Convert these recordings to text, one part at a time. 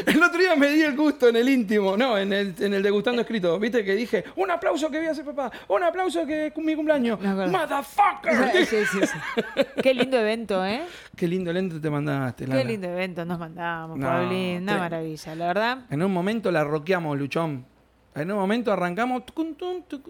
El otro día me di el gusto en el íntimo, no, en el, en el degustando escrito. ¿Viste que dije, un aplauso que voy a hacer papá, un aplauso que es mi cumpleaños? Acuerdo. ¡Motherfucker! Sí, sí, sí. Qué lindo evento, ¿eh? Qué lindo lento te mandaste, Qué Lara. lindo evento nos mandamos, No, Paulín. Una maravilla, la verdad. En un momento la roqueamos, Luchón. En un momento arrancamos,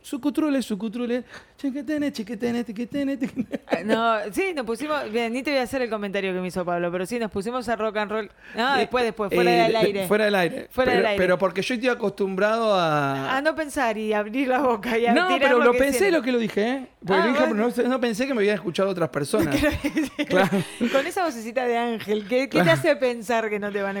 sucutrule, sucutrule, chiquetene, chiquetene, chiquetene. Ah, No, sí, nos pusimos. bien, ni te voy a hacer el comentario que me hizo Pablo, pero sí, nos pusimos a rock and roll. No, después, después, fuera Eh, del de- aire. Fuera del aire. Fuera pero, del aire. Pero porque yo estoy acostumbrado a... A no pensar y abrir la boca y a no, tirar pero lo pensé siento. lo que lo dije, ¿eh? Porque Ah, lo dije, bueno. pero no, no pensé que me habían escuchado otras personas. Claro. Con esa vocecita de ángel, ¿qué, qué te hace pensar que no te van a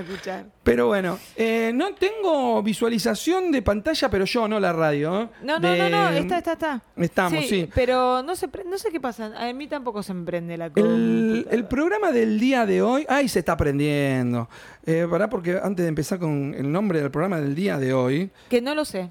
escuchar? Pero bueno, eh, no tengo visualización de pantalla, pero yo, no la radio. ¿eh? No, no, De- no, no, está, está, está. Estamos, sí. Pero no sé, pre- no sé qué pasa. A mí tampoco se me prende la El, computadora. el programa del día de hoy, ay, se está aprendiendo. Eh, pará, porque antes de empezar con el nombre del programa del día de hoy, Que no lo sé.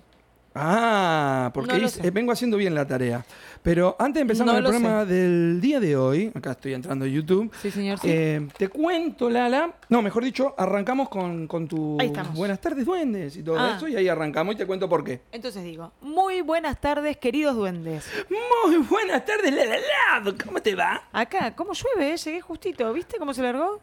Ah, porque No hice- eh, vengo haciendo bien la tarea. Pero antes de empezar No con el programa del día de hoy, acá estoy entrando a YouTube, Sí, señor, sí. eh, te cuento, Lala. No, mejor dicho, arrancamos con, con tu buenas tardes, duendes y todo Ah. eso, y ahí arrancamos y te cuento por qué. Entonces digo, muy buenas tardes, queridos duendes. Muy buenas tardes, Lala, Lala. ¿Cómo te va? Acá, ¿cómo llueve? eh? Llegué justito. ¿Viste cómo se largó?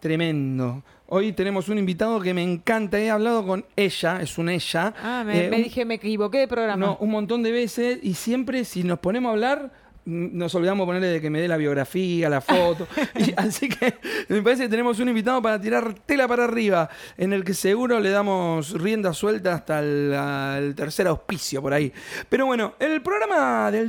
Tremendo. Hoy tenemos un invitado que me encanta. He hablado con ella, es un ella. Ah, me, Eh, me un- dije, me equivoqué de programa. No, un montón de veces y siempre si nos ponemos a hablar mm, nos olvidamos ponerle de que me dé la biografía, la foto. Y así que me parece que tenemos un invitado para tirar tela para arriba, en el que seguro le damos rienda suelta hasta el, al tercer auspicio por ahí. Pero bueno, en el programa del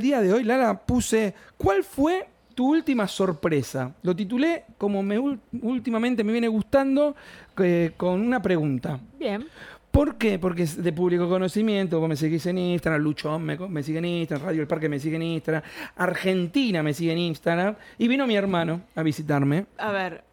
día de hoy, Lara, puse ¿cuál fue tu última sorpresa? Lo titulé como me últimamente me viene gustando eh, con una pregunta. Bien. ¿Por qué? Porque es de público conocimiento. Vos me seguís en Instagram, Luchón me, me sigue en Instagram, Radio El Parque me sigue en Instagram, Argentina me sigue en Instagram. Y vino mi hermano a visitarme. A ver,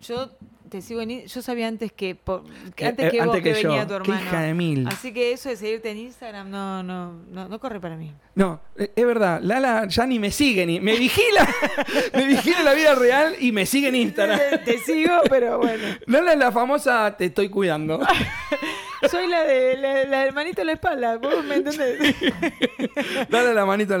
yo te sigo en yo sabía antes que por- que Eh, antes eh, que vos antes que, que yo. venía tu Qué hermano. hija de mil. Así que eso de seguirte en Instagram no no no, no corre para mí. No, eh, es verdad, Lala ya ni me sigue, ni me vigila, me vigila en la vida real y me sigue en Instagram. te sigo, pero bueno. Lala es la famosa te estoy cuidando. Soy la de la, la hermanita en la espalda, ¿vos me entendés? Dale la manito en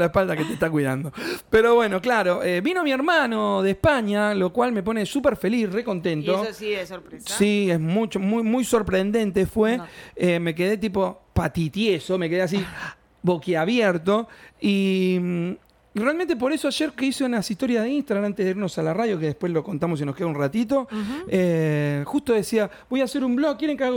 la espalda que te está cuidando. Pero bueno, claro, eh, vino mi hermano de España, lo cual me pone súper feliz, re Y contento. eso sí es sorpresa. Sí, es mucho, muy, muy sorprendente fue. No. Eh, me quedé tipo patitieso, me quedé así boquiabierto. Y realmente por eso ayer que hice unas historias de Instagram antes de irnos a la radio, que después lo contamos y nos queda un ratito, eh, justo decía, voy a hacer un blog, ¿quieren que haga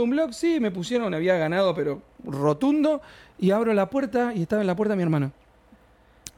un blog? Sí, me pusieron, había ganado, pero rotundo. Y abro la puerta y estaba en la puerta mi hermano.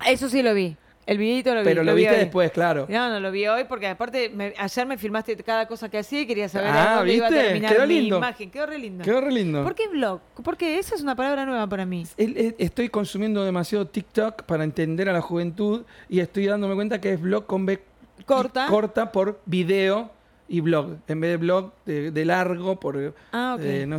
Eso sí lo vi. El videito lo vi. Pero lo, vi viste después, claro. No, no lo vi hoy porque aparte me- ayer me filmaste cada cosa que hacía y quería saber Ah, a dónde iba a ¿viste? terminar Quedó mi lindo. imagen. Quedó re lindo. Quedó re lindo. ¿Por qué blog? Porque esa es una palabra nueva para mí. El- el- Estoy consumiendo demasiado TikTok para entender a la juventud y estoy dándome cuenta que es blog con B Corta. corta por video y blog. En vez de blog de, de largo, por Ah, ok. eh, no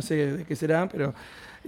sé de qué será, pero,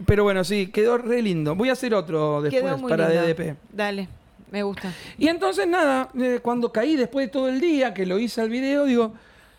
pero bueno, sí, quedó re lindo. Voy a hacer otro después para lindo. DDP. Dale, me gusta. Y entonces nada, eh, cuando caí después de todo el día que lo hice al video, digo,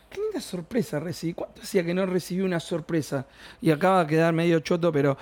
qué linda sorpresa recibí. ¿Cuánto hacía que no recibí una sorpresa? Y acaba de quedar medio choto, pero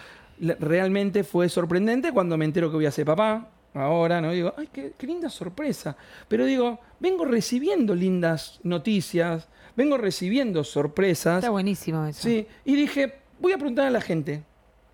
realmente fue sorprendente cuando me entero que voy a ser papá. Ahora, ¿no? Digo, ay, qué, qué linda sorpresa. Pero digo, vengo recibiendo lindas noticias, vengo recibiendo sorpresas. Está buenísimo eso. Sí, y dije, voy a preguntar a la gente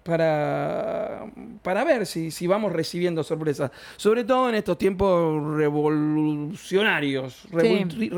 para, para ver si, si vamos recibiendo sorpresas. Sobre todo en estos tiempos revolucionarios, revol-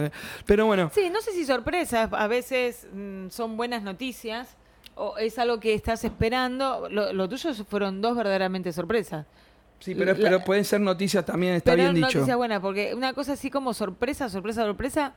decir. Pero bueno, Sí, no sé si sorpresas, a veces mm, son buenas noticias o es algo que estás esperando. Lo, lo tuyo fueron dos verdaderamente sorpresas. sí, pero, la- pero pueden ser noticias también, está Pero bien dicho. noticia buena, porque una cosa así como sorpresa, sorpresa, sorpresa,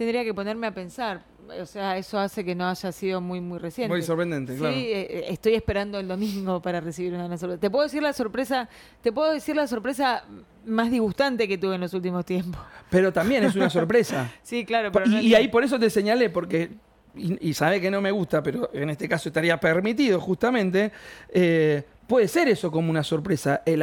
tendría que ponerme a pensar. O sea, eso hace que no haya sido muy, muy reciente. Muy sorprendente, Sí, claro. eh, estoy esperando el domingo para recibir una sorpresa. Te puedo decir la sorpresa, te puedo decir la sorpresa más disgustante que tuve en los últimos tiempos. Pero también es una sorpresa. Sí, claro, pero y, no es- y ahí por eso te señalé, porque, y, y sabe que no me gusta, pero en este caso estaría permitido justamente, eh, puede ser eso como una sorpresa, el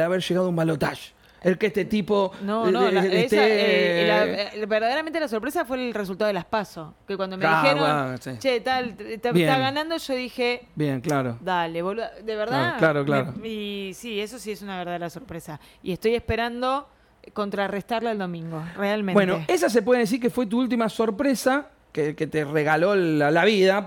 haber llegado a un balotaje. El que este tipo No, no, eh, la- eh, esa, eh, la- eh, verdaderamente la sorpresa fue el resultado de las PASO. Que cuando me Ah, dijeron, bueno, sí. che, tal, está ganando, yo dije, Bien, claro. dale, boludo, de verdad. Claro, claro. Me- y sí, eso sí es una verdadera sorpresa. Y estoy esperando contrarrestarla el domingo, realmente. Bueno, esa se puede decir que fue tu última sorpresa que, que te regaló la, la vida,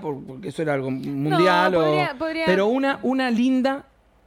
por- porque eso era algo mundial. o- podría- podría- Pero una, una linda.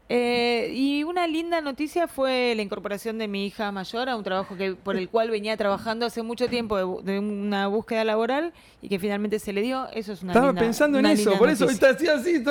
Eh, y una linda noticia fue la incorporación de mi hija mayor a un trabajo que por el cual venía trabajando hace mucho tiempo de, una búsqueda laboral y que finalmente se le dio. Eso es una Estaba linda- pensando en eso, por eso está así, así,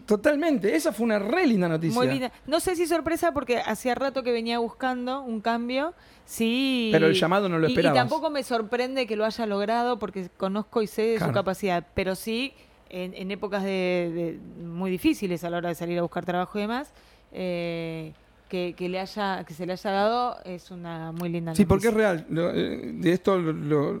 totalmente. Esa fue una re linda noticia. Muy linda. No sé si sorpresa porque hacía rato que venía buscando un cambio. Sí. Pero el llamado no lo y- esperabas. Y, tampoco me sorprende que lo haya logrado porque conozco y sé de Claro. su capacidad. Pero sí, en, en épocas de, de- muy difíciles a la hora de salir a buscar trabajo y demás, eh, que, que le haya, que se le haya dado es una muy linda Sí, porque es noticia. real. Lo- eh, de esto lo,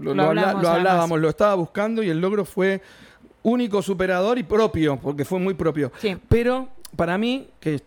lo- hablamos, hablábamos, lo estaba buscando y el logro fue único, superador y propio, porque fue muy propio. Sí. Pero para mí, que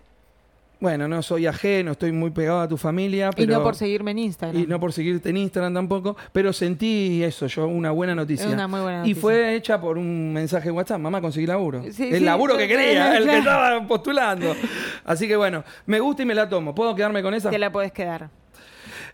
bueno, no soy ajeno, estoy muy pegado a tu familia, Y no por seguirme en Instagram. y no por seguirte en Instagram tampoco, pero sentí eso, yo una buena noticia. Una muy buena Y noticia. fue hecha por un mensaje de WhatsApp, mamá, conseguí laburo. Sí, el sí, laburo que quería, el que estaba postulando. Así que bueno, me gusta y me la tomo. ¿Puedo quedarme con esa? Te la puedes quedar.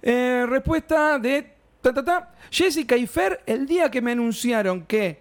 Eh, respuesta de ta, ta, ta. Jessica y Fer, el día que me anunciaron que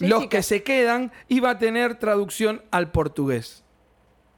los que se quedan iba a tener traducción al portugués.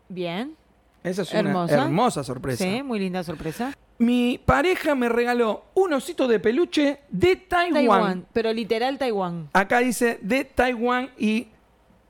Bien. Esa es una Hermosa. sorpresa. Sí, muy linda sorpresa. Mi pareja me regaló un osito de peluche de Taiwán. Taiwán, pero literal Taiwán. Acá dice de Taiwán y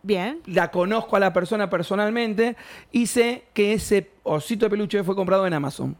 Bien. la conozco a la persona personalmente y sé que ese osito de peluche fue comprado en Amazon.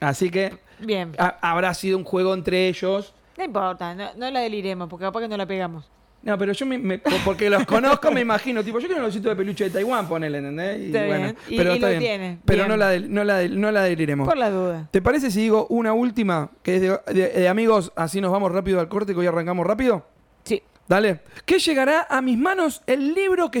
Así que Bien. ha- habrá sido un juego entre ellos. No importa, no, no la deliremos, porque capaz que no la pegamos. No, pero yo me, me- porque los conozco, me imagino, tipo, yo quiero un osito de peluche de Taiwán, ponele, ¿entendés? Y Está bien. Y- pero y está lo bien. tiene. Pero Bien. no la, del- no, la del- no la deliremos. Por la duda. ¿Te parece si digo una última, que es de, de- de amigos, así nos vamos rápido al corte, que hoy arrancamos rápido? Sí. Dale. ¿Qué llegará a mis manos el libro que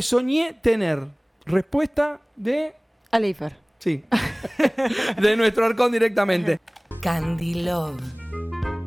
soñé tener? Respuesta de... Aleifer. Sí. de nuestro arcón directamente. Candy Love.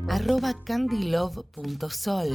Arroba candylove.sol.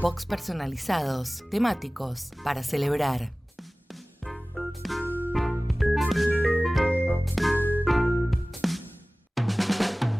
Box personalizados, temáticos, para celebrar.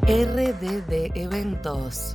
RDD Eventos.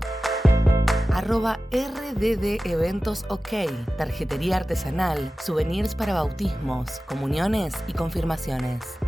Arroba RDD Eventos OK. Tarjetería artesanal, souvenirs para bautismos, comuniones y confirmaciones.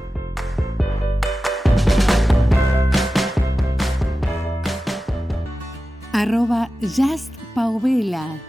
Arroba Just Paovela.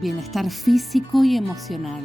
Bienestar físico y emocional.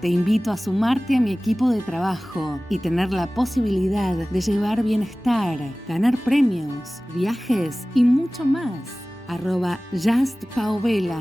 Te invito a sumarte a mi equipo de trabajo y tener la posibilidad de llevar bienestar, ganar premios, viajes y mucho más. Arroba Just Paovela.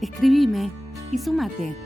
Escribime y sumate.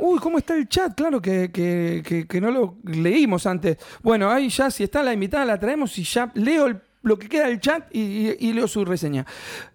Uy, ¿cómo está el chat? Claro que, que- que- que no lo leímos antes. Bueno, ahí ya, si está la invitada, la traemos y ya leo el- lo que queda del chat y, y- y leo su reseña.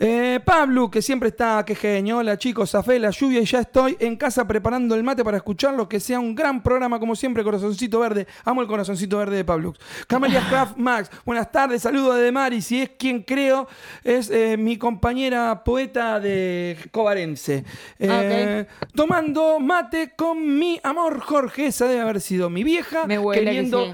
Eh, Pablo, que siempre está, que genio. Hola chicos, zafé la lluvia y ya estoy en casa preparando el mate para escucharlo. Que sea un gran programa, como siempre, Corazoncito Verde. Amo el Corazoncito Verde de Pablo. Camelia Craft Max, buenas tardes, saludo de Mari. Si es quien creo, es eh, mi compañera poeta de Covarense. Eh, Tomando mate con mi amor Jorge. Esa debe haber sido mi vieja. Me huele que queriendo, sí.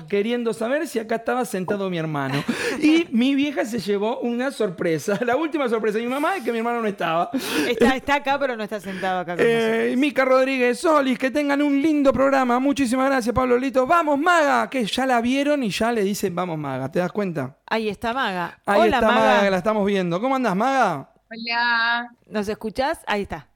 queriendo saber si acá estaba sentado mi hermano. Y mi vieja se llevó una sorpresa. La última sorpresa de mi mamá es que mi hermano no estaba. Está, está acá, pero no está sentado acá con. Eh, Mica Rodríguez, Solis, que tengan un lindo programa. Muchísimas gracias, Pablo Lito. Vamos, Maga, que ya la vieron y ya le dicen vamos, Maga. ¿Te das cuenta? Ahí está Maga. Ahí Hola, está Maga. Maga. que la estamos viendo. ¿Cómo andás, Maga? Hola, ¿Nos escuchás? Ahí está.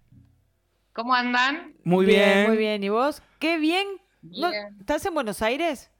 ¿cómo andan? Muy bien. Muy bien. ¿Y vos? Qué bien. ¿No- Bien. ¿Estás en Buenos Aires?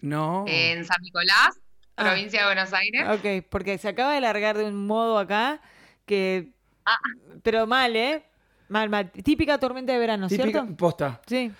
No. En San Nicolás, Ah. provincia de Buenos Aires. Ok, porque se acaba de largar de un modo acá que... Ah. Pero mal, ¿eh? Mal, mal. Típica tormenta de verano, Típica- ¿cierto? Posta. Sí.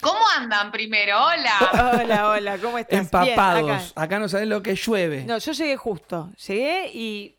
¿Cómo andan primero? Hola. Hola, hola, ¿cómo estás? Bien, Empapados. acá. acá. no sabés lo que llueve. No, yo llegué justo. Llegué y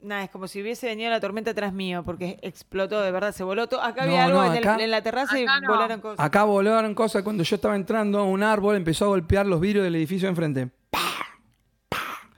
nada, es como si hubiese venido la tormenta atrás mío, porque explotó, de verdad, se voló todo. Acá No, había algo no, en, el- en la terraza y no. volaron cosas. Acá volaron cosas. Cuando yo estaba entrando, un árbol empezó a golpear los vidrios del edificio de enfrente.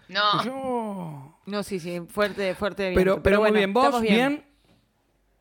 No, Yo- No, sí, sí, fuerte, fuerte. Pero, pero, bueno, muy bien. ¿Vos? estamos Bien.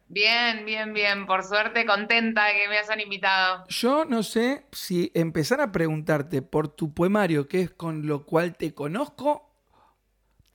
bien, bien, bien. Por suerte, contenta de que me hayan invitado. Yo no sé si empezar a preguntarte por tu poemario, que es con lo cual te conozco,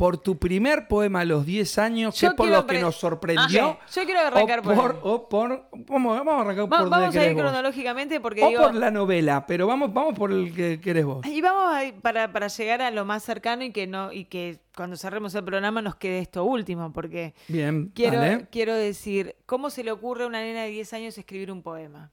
por tu primer poema a los 10 años, que por lo que nos sorprendió. Yo quiero arrancar o por o por- vamos, vamos a arrancar Va- por donde vamos a ir vos. cronológicamente porque O digo. por la novela, pero vamos, vamos por el que querés vos. Y vamos a ir para, para llegar a lo más cercano y que no y que cuando cerremos el programa nos quede esto último, porque Bien, quiero, dale. quiero decir, ¿cómo se le ocurre a una nena de 10 años escribir un poema?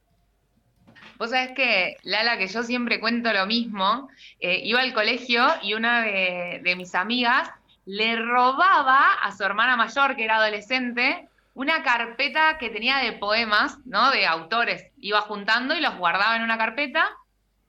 Vos sabés que, Lala, que yo siempre cuento lo mismo. Eh, iba al colegio y una de, de mis amigas le robaba a su hermana mayor, que era adolescente, una carpeta que tenía de poemas, ¿no? De autores. Iba juntando y los guardaba en una carpeta,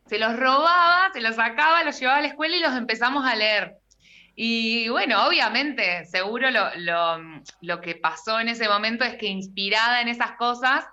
se los robaba, se los sacaba, los llevaba a la escuela y los empezamos a leer. Y bueno, obviamente, seguro lo, lo- lo que pasó en ese momento es que inspirada en esas cosas,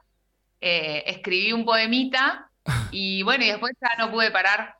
eh, escribí un poemita y bueno, y después ya no pude parar.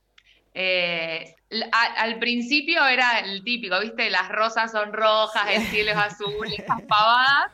Eh, a- al principio era el típico, ¿viste? Las rosas son rojas, el cielo es azul, esas pavadas.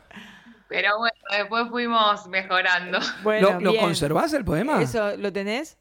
Pero bueno, después fuimos mejorando. Bueno, ¿Lo, lo conservás el poema? ¿Eso lo tenés?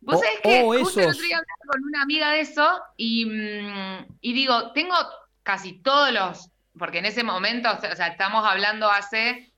Vos Oh, sabés que oh, justo el otro día hablaba con una amiga de eso y, mm, y digo, tengo casi todos los, porque en ese momento, o sea, estamos hablando hace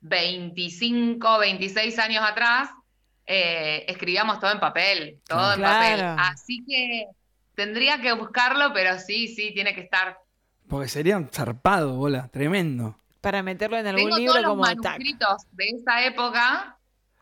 25, 26 años atrás, eh, escribíamos todo en papel, todo en papel. Así que tendría que buscarlo, pero sí, sí, tiene que estar. Porque sería un zarpado, bola, tremendo. Para meterlo en algún Tengo libro todos los como tac. manuscritos de esa época,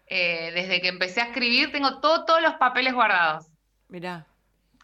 eh, desde que empecé a escribir, tengo todo- todos los papeles guardados. Mirá.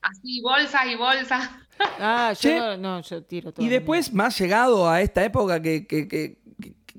Así, bolsas y bolsas. Ah, yo no, yo tiro todo. Y después, más llegado a esta época que, que, que,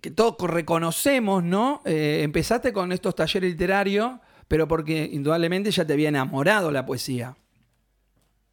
que- todos reconocemos, ¿no? Eh, empezaste con estos talleres literarios, pero porque indudablemente ya te había enamorado la poesía.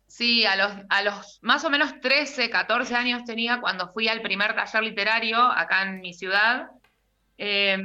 Sí, a los, más o menos 13, 14 años tenía cuando fui al primer taller literario acá en mi ciudad. Eh,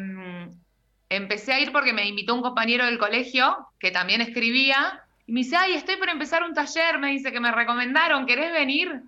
empecé a ir porque me invitó un compañero del colegio que también escribía y me dice, ay, estoy por empezar un taller, me dice que me recomendaron, ¿querés venir?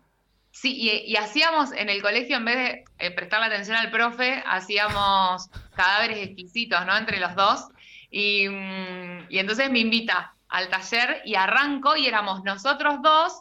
Sí, y, y hacíamos en el colegio, en vez de eh, prestarle atención al profe, hacíamos cadáveres exquisitos, ¿no? Entre los dos. Y, mm, y entonces me invita al taller y arranco y éramos nosotros dos,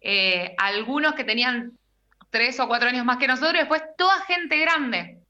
eh, algunos que tenían tres o cuatro años más que nosotros y después toda gente grande.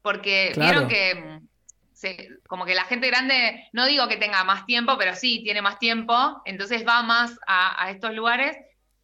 Porque Claro. vieron que mm, se- como que la gente grande, no digo que tenga más tiempo, pero sí tiene más tiempo, entonces va más a, a estos lugares.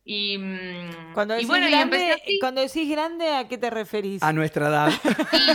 Y, mm, Cuando y decís, bueno, y empecé grande, así. cuando decís grande, ¿a qué te referís? A nuestra edad. Sí,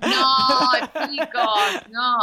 No, chicos, no.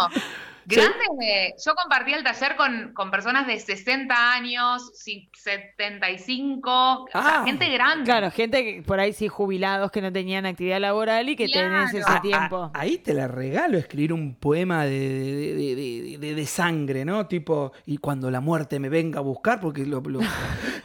Grandes de- Yo compartí el taller con, con personas de 60 años, sí, 75, o sea, Ah, gente grande. Claro, gente que por ahí sí jubilados que no tenían actividad laboral y que Claro. tenés ese Ah, tiempo. ah, ahí te la regalo escribir un poema de, de- de- de- de- de sangre, ¿no? Tipo, y cuando la muerte me venga a buscar, porque lo- lo-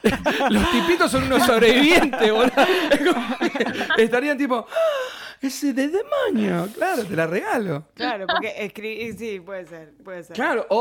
los tipitos son unos sobrevivientes, boludo. Estarían tipo, "Ah, ese de demonio. Claro, te la regalo. Claro, porque escribir, sí, puede ser, puede ser. Claro, o,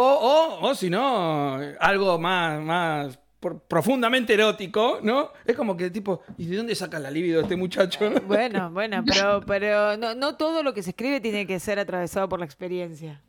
o, o si no, algo más, más por- profundamente erótico, ¿no? Es como que tipo, ¿y de dónde saca la libido este muchacho? no? Bueno, bueno, pero, pero no, no todo lo que se escribe tiene que ser atravesado por la experiencia.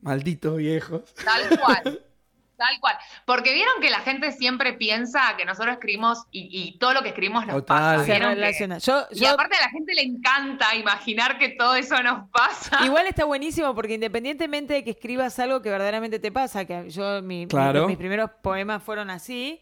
Malditos viejos. Tal cual. Tal cual. Porque vieron que la gente siempre piensa que nosotros escribimos y, y todo lo que escribimos nos Total. pasa. Se ¿Vieron que-. Yo, Y yo- aparte a la gente le encanta imaginar que todo eso nos pasa. Igual está buenísimo porque independientemente de que escribas algo que verdaderamente te pasa, que yo mi- mis primeros poemas fueron así,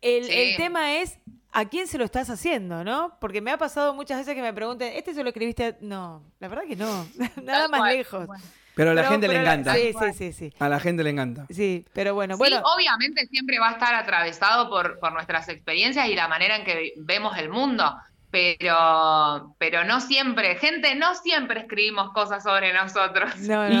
el, Sí. el tema es a quién se lo estás haciendo, ¿no? Porque me ha pasado muchas veces que me pregunten, ¿este se lo escribiste? a-?" No, la verdad que no, nada Tal más cual. lejos. Bueno. Pero a la Pero- gente le pero encanta. Sí, sí, sí, sí. A la gente le encanta. Sí, pero bueno, Sí, bueno. obviamente siempre va a estar atravesado por, por nuestras experiencias y la manera en que vemos el mundo, pero, pero no siempre, gente, no siempre escribimos cosas sobre nosotros. no, no.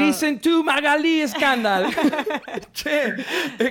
Listen to Magali Scandal. che,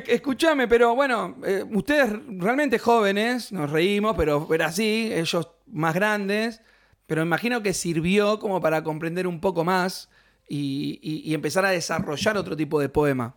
escúchame, pero bueno, eh, ustedes realmente jóvenes, nos reímos, pero era así, ellos más grandes, pero imagino que sirvió como para comprender un poco más y, y- y empezar a desarrollar otro tipo de poema.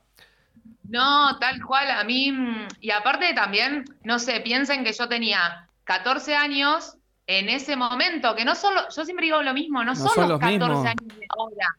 No, tal cual, a mí, y aparte también, no sé, piensen que yo tenía 14 años en ese momento, que no solo, yo siempre digo lo mismo, no, No son, son los los 14 mismos. años de ahora,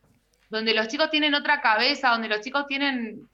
donde los chicos tienen otra cabeza, donde los chicos tienen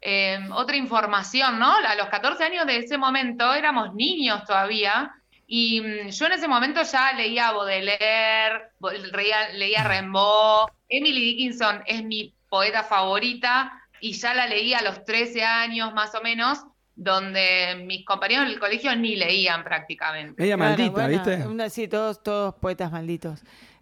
eh, otra información, ¿no? A los 14 años de ese momento éramos niños todavía, y mm, yo en ese momento ya leía Baudelaire, leía, leía Rimbaud, Emily Dickinson es mi poeta favorita, y ya la leí a los 13 años más o menos, donde mis compañeros del colegio ni leían prácticamente. Claro, maldita, bueno, ¿viste? una- sí, todos, todos poetas malditos.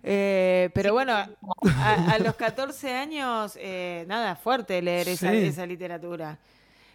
Eh, pero bueno, a, a los 14 años, eh, nada, fuerte leer esa, Sí. esa literatura.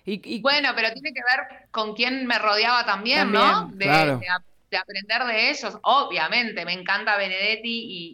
Y, y- Bueno, pero tiene que ver con quién me rodeaba también, ¿no? De, claro. de de aprender de ellos. Obviamente, me encanta Benedetti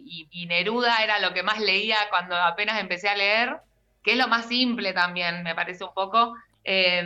y, y- Neruda era lo que más leía cuando apenas empecé a leer, que es lo más simple también, me parece un poco. Eh,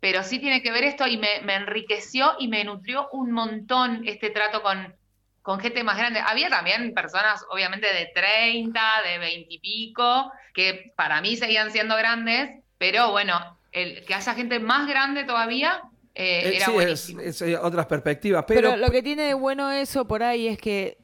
pero sí tiene que ver esto y me, me enriqueció y me nutrió un montón este trato con, con gente más grande. Había también personas, obviamente, de 30, de 20 y pico, que para mí seguían siendo grandes, pero bueno, el, que haya gente más grande todavía eh, Eh, era sí, es, buenísimo. es, eh, otras perspectivas, pero, pero, lo que tiene de bueno eso por ahí es que,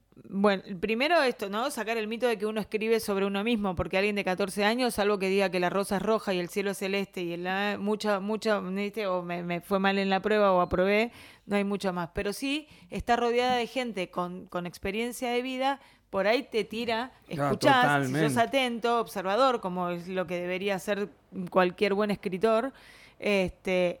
bueno, primero esto, ¿no? Sacar el mito de que uno escribe sobre uno mismo, porque alguien de 14 años, salvo que diga que la rosa es roja y el cielo es celeste y la, mucha, mucha, ¿viste? o me, me fue mal en la prueba o aprobé, no hay mucho más. Pero sí está rodeada de gente con, con experiencia de vida, por ahí te tira, Ah, escuchás, si sos atento, observador, como es lo que debería ser cualquier buen escritor, este,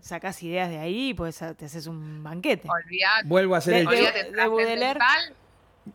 sacás ideas de ahí y pues te haces un banquete. Olvidate, vuelvo a hacer De- el de- chiste. olvídate, de Baudelaire.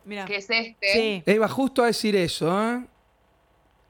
Mira, que es este. sí. Iba justo a decir eso, ¿eh?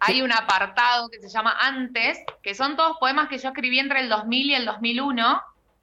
Hay un apartado que se llama Antes, que son todos poemas que yo escribí entre el 2000 y el 2001,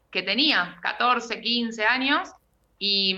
que tenía 14, 15 años, y,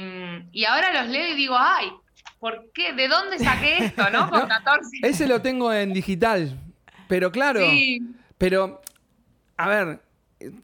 y ahora los leo y digo, ay, ¿por qué? ¿De dónde saqué esto, no? Con 14. Ese lo tengo en digital, pero claro, Sí, pero, a ver,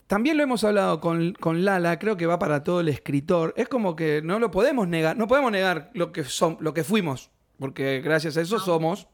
también lo hemos hablado con, con Lala, creo que va para todo el escritor, es como que no lo podemos negar, no podemos negar lo que, son, lo que fuimos, porque gracias a eso somos.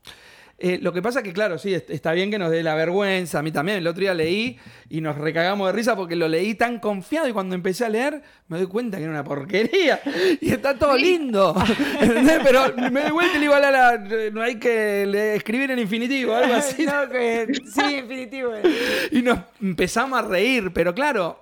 Eh, lo que pasa que, claro, sí, est- está bien que nos dé la vergüenza. A mí también. El otro día leí y nos recagamos de risa porque lo leí tan confiado y cuando empecé a leer me doy cuenta que era una porquería. Y está todo lindo. ¿Entendés? Pero me doy vuelta y le digo a Lala, no hay que le- escribir en infinitivo, algo así. No, que- sí, definitivo. Y nos empezamos a reír. Pero claro,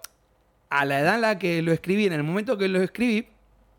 a la edad en la que lo escribí, en el momento que lo escribí,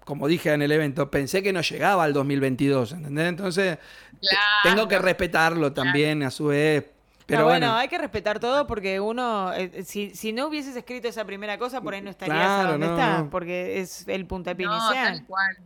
como dije en el evento, pensé que no llegaba al 2022. ¿Entendés? Entonces, Claro. tengo que respetarlo también a su vez. Pero No, bueno, bueno, hay que respetar todo porque uno, eh, si, si no hubieses escrito esa primera cosa, por ahí no estarías Claro, a donde no, estás, no. porque es el puntapié no, inicial. tal cual.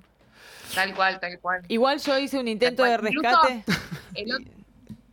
Tal cual, tal cual. Igual yo hice un intento de rescate.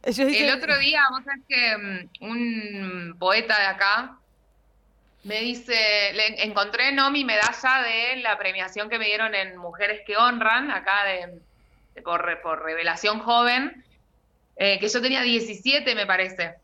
El otro día, vos sabés que mm, un poeta de acá me dice, le encontré no mi medalla de la premiación que me dieron en Mujeres que Honran, acá de, por, por revelación joven, eh, que yo tenía 17 me parece.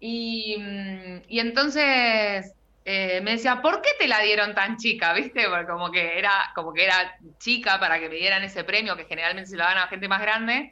Y, mm, y entonces eh, me decía, ¿por qué te la dieron tan chica? ¿Viste? Porque como que era, como que era chica para que me dieran ese premio, que generalmente se lo dan a gente más grande.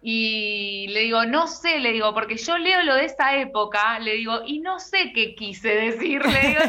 Y le digo, no sé, le digo, porque yo leo lo de esa época, le digo, y no sé qué quise decir, le digo,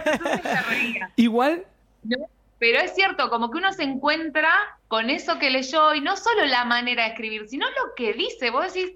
se reía. igual, ¿no? Pero es cierto, como que uno se encuentra con eso que leyó, y no solo la manera de escribir, sino lo que dice. Vos decís,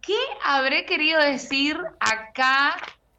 ¿qué habré querido decir acá?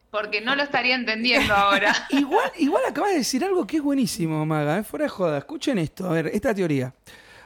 Porque no lo estaría entendiendo ahora. igual, igual acabas de decir algo que es buenísimo, Maga, ¿eh? fuera de joda. Escuchen esto, a ver, esta teoría.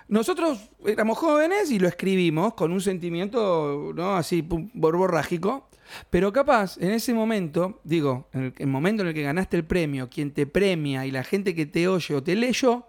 Nosotros éramos jóvenes y lo escribimos con un sentimiento, ¿no? Así, borborrágico. Pero capaz, en ese momento, digo, en el, el momento en el que ganaste el premio, quien te premia y la gente que te oye o te leyó,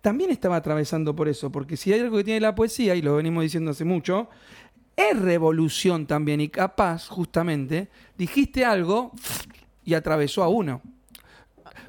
también estaba atravesando por eso. Porque si hay algo que tiene la poesía, y lo venimos diciendo hace mucho, es revolución también. Y capaz, justamente, dijiste algo y atravesó a uno.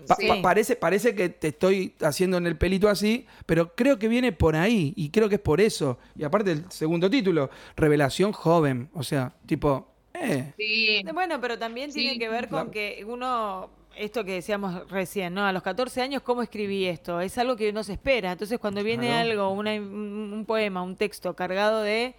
Pa- Sí. pa- parece, parece que te estoy haciendo en el pelito así, pero creo que viene por ahí y creo que es por eso. Y aparte el segundo título, Revelación Joven. O sea, tipo, eh, Sí, Bueno, pero también Sí, tiene que ver con claro. que uno esto que decíamos recién, ¿no? A los 14 años, ¿cómo escribí esto? Es algo que no se espera. Entonces, cuando viene Claro. algo, una- un, un poema, un texto cargado de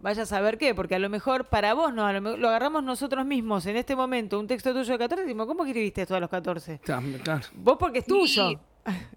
vaya a saber qué, porque a lo mejor para vos no, a lo, mejor- lo agarramos nosotros mismos en este momento, un texto tuyo de 14, y decimos, ¿cómo escribiste esto a los 14? Tam- claro. Vos porque es Sí. tuyo.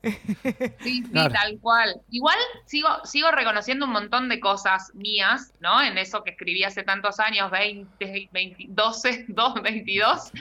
Sí, sí, Claro. tal cual. Igual sigo, sigo reconociendo un montón de cosas mías, ¿no? En eso que escribí hace tantos años, 20, 20 12, 2, 22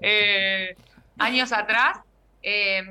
eh, años atrás. Eh,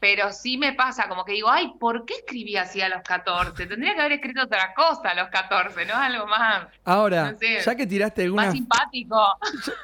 pero sí me pasa, como que digo, ay, ¿por qué escribí así a los 14? Tendría que haber escrito otra cosa a los 14, ¿no? Algo más, Ahora, No sé. ya que tiraste más algunas simpático.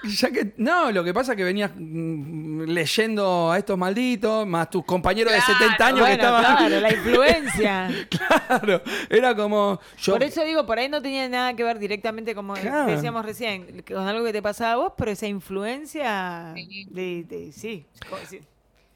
Ya que, no, lo que pasa es que venías mm, leyendo a estos malditos, más tus compañeros de Claro, 70 años que estaban. claro, la influencia. Claro, era como. Yo, Por eso digo, por ahí no tenía nada que ver directamente, como Claro. decíamos recién, con algo que te pasaba a vos, pero esa influencia Sí. de, de- sí.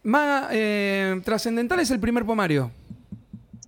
Más eh, trascendental es el primer poemario.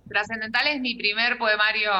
Trascendental es mi primer poemario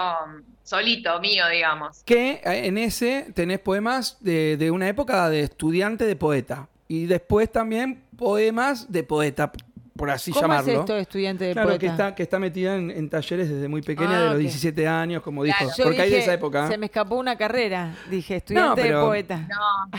solito, mío, digamos. Que eh, en ese tenés poemas de, de una época de estudiante de poeta. Y después también poemas de poeta, por así ¿Cómo llamarlo. es esto de estudiante de claro, poeta? que está, que está metida en, en talleres desde muy pequeña, Ah, de los ok. 17 años, como dijo. Claro. Porque hay de dije, esa época. Se me escapó una carrera, dije, estudiante pero- de poeta.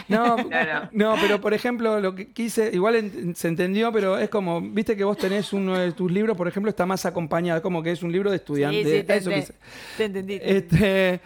No, No, Claro. no, pero por ejemplo, lo que quise, igual en- se entendió, pero es como, viste que vos tenés uno de tus libros, por ejemplo, está más acompañado, como que es un libro de estudiante. Sí, sí, te, eso te- quise. te entendí. te entendí. Este,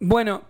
bueno,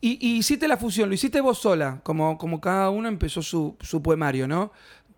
y, y hiciste la fusión, lo hiciste vos sola, como, como cada uno empezó su, su poemario, ¿no?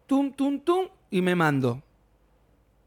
Tum, tum, tum, y me mando.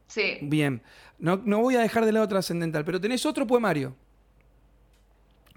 Sí. Bien. No, no voy a dejar de lado trascendental, pero tenés otro poemario.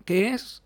¿Qué es?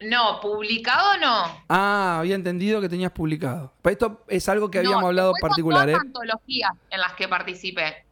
No, publicado no. Ah, había entendido que tenías publicado. Pero esto es algo que habíamos No, hablado después particular, ¿eh? antologías en las que participé.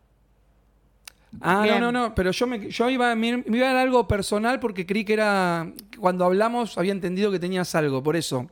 Ah, Bien. no, no, no, pero yo me, yo iba, me, me iba a dar algo personal porque creí que era, cuando hablamos había entendido que tenías algo, por eso.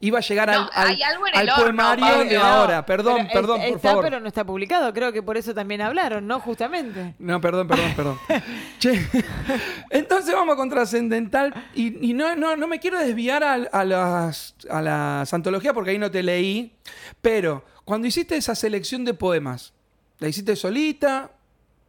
Iba a llegar No, al, al, al horno, poemario de ahora. Perdón, pero es- perdón, por está, favor. pero no está publicado. Creo que por eso también hablaron, ¿no? Justamente. No, perdón, perdón, perdón. che, entonces vamos con Trascendental. Y, y no, no, no me quiero desviar a, a las, a las antologías porque ahí no te leí. Pero cuando hiciste esa selección de poemas, ¿la hiciste solita?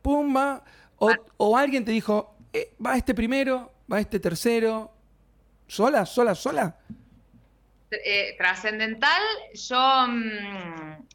¿Pumba? ¿O, o alguien te dijo, eh, va este primero, va este tercero? ¿Sola, sola, sola? Eh, trascendental, yo. mm,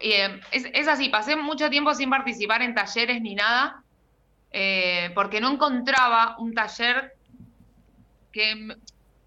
eh, es, así, pasé mucho tiempo sin participar en talleres ni nada, eh, porque no encontraba un taller que.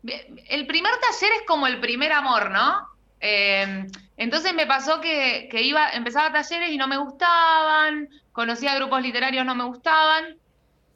El primer taller es como el primer amor, ¿no? Eh, entonces me pasó que, iba, empezaba talleres y no me gustaban, conocía grupos literarios, no me gustaban,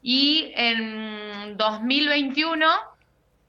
y en 2021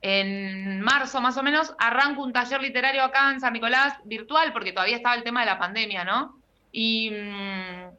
en marzo más o menos, arranco un taller literario acá en San Nicolás, virtual, porque todavía estaba el tema de la pandemia, ¿no? Y, mm,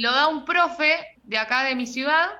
lo da un profe de acá de mi ciudad,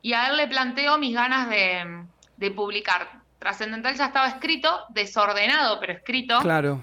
y a él le planteo mis ganas de publicar. Trascendental ya estaba escrito, desordenado, pero escrito. Claro.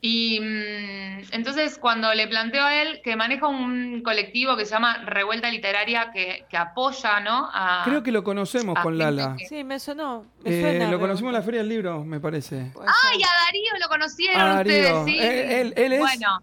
Y mm, entonces cuando le planteo a él que maneja un colectivo que se llama Revuelta Literaria que, que apoya, ¿no? A, Creo que lo conocemos con Lala. que- Sí, me sonó. Me Eh, suena, lo pero- conocimos en la Feria del Libro, me parece. ¡Ay, a Darío lo conocieron A Darío. ustedes! Sí. Él- él- él es- Bueno,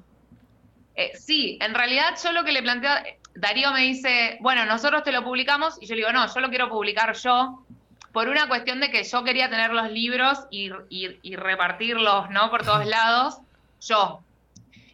eh, sí, en realidad yo lo que le planteo, Darío me dice, bueno, nosotros te lo publicamos, y yo le digo, no, yo lo quiero publicar yo, por una cuestión de que yo quería tener los libros y, y- y repartirlos, ¿no? Por todos lados, yo.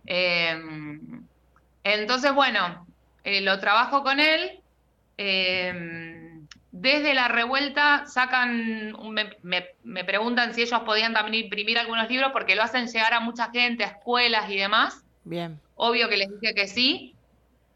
Eh, entonces, bueno, eh, lo trabajo con él. eh, desde la revuelta sacan, me- me preguntan si ellos podían también imprimir algunos libros porque lo hacen llegar a mucha gente, a escuelas y demás. Bien. Obvio que les dije que sí.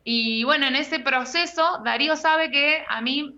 Y bueno, en ese proceso, Darío sabe que a mí,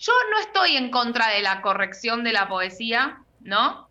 yo no estoy en contra de la corrección de la poesía, ¿no?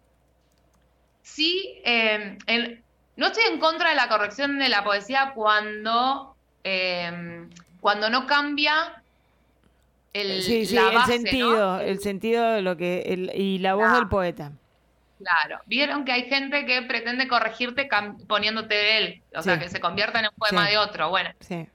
Sí, eh, el- no estoy en contra de la corrección de la poesía cuando, eh, cuando no cambia el, sí, sí, la el base, ¿no? sentido, el sentido de lo que el- y la voz Claro. del poeta. Claro, vieron que hay gente que pretende corregirte poniéndote de él, o sea, que se convierta en un poema de otro. Bueno, Sí.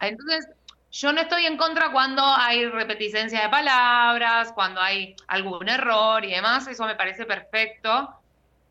entonces yo no estoy en contra cuando hay repeticencia de palabras, cuando hay algún error y demás, eso me parece perfecto.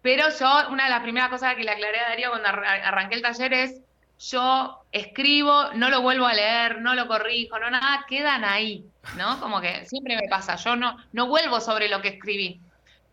Pero yo, una de las primeras cosas que le aclaré a Darío cuando arra- arranqué el taller es, yo escribo, no lo vuelvo a leer, no lo corrijo, no nada, quedan ahí, ¿no? Como que siempre me pasa, yo no, no vuelvo sobre lo que escribí,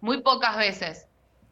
muy pocas veces.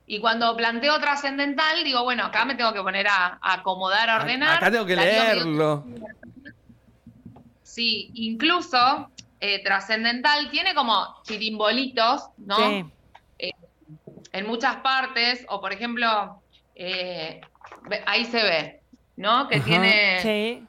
Y cuando planteo trascendental, digo, bueno, acá me tengo que poner a, a acomodar, a ordenar. Acá tengo que leerlo. Sí, incluso eh, trascendental tiene como chirimbolitos, ¿no? Sí. En muchas partes, o por ejemplo, eh, ahí se ve, ¿no? Que Ajá. tiene Sí.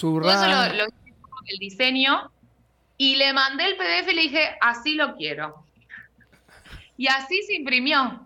Todo eso lo, lo hice con el diseño y le mandé el PDF y le dije, así lo quiero. Y así se imprimió.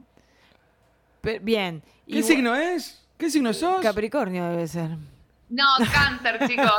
Pe- bien. ¿Qué Igual- signo es? ¿Qué signo sos? Capricornio debe ser. No, cáncer, chicos.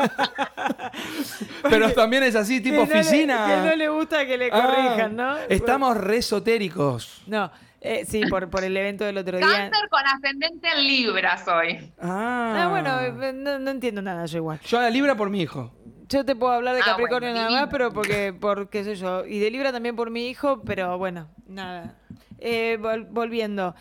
Pero también es así, tipo Que no le- oficina. que no le gusta que le Ah, corrijan, ¿no? Estamos re esotéricos. No, eh, sí, por, por el evento del otro día. cáncer con ascendente en Libra soy. Ah. Ah, bueno, eh, no, no entiendo nada yo igual. Yo a la libra por mi hijo. Yo te puedo hablar de Ah, Capricornio bueno, nada más, pero porque, por qué sé yo. Y de Libra también por mi hijo, pero bueno, nada. Eh, vol- volviendo.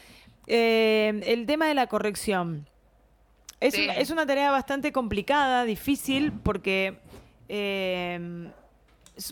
Eh, el tema de la corrección. Es, Sí. una, es una tarea bastante complicada, difícil, porque eh,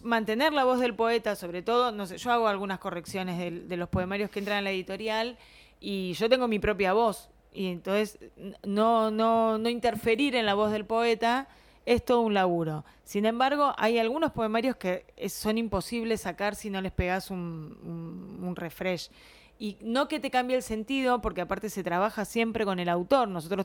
mantener la voz del poeta, sobre todo, no sé, yo hago algunas correcciones del- de, los poemarios que entran en la editorial y yo tengo mi propia voz. Y entonces no, no, no interferir en la voz del poeta es todo un laburo. Sin embargo, hay algunos poemarios que son imposibles sacar si no les pegas un, un- un refresh. Y no que te cambie el sentido, porque aparte se trabaja siempre con el autor. Nosotros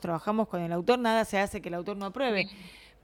trabajamos con el autor, nada se hace que el autor no apruebe.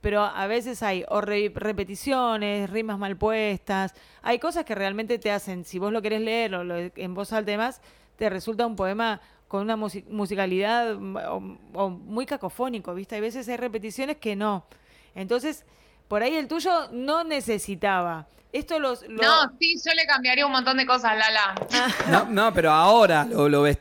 Pero a veces hay o re- repeticiones, rimas mal puestas. Hay cosas que realmente te hacen, si vos lo querés leer o lo- en voz alta demás, te resulta un poema con una musi- musicalidad mm, muy cacofónico, ¿viste? Hay veces hay repeticiones que no. Entonces, por ahí el tuyo no necesitaba. Esto los... lo- No, sí, yo le cambiaría un montón de cosas, Lala. No, no, pero ahora lo, lo ves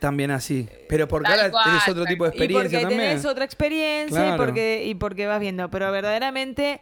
también así. Pero porque Tal ahora cual, tenés otro tipo de y porque experiencia también. tenés otra experiencia y, Claro. porque, y porque vas viendo. Pero verdaderamente,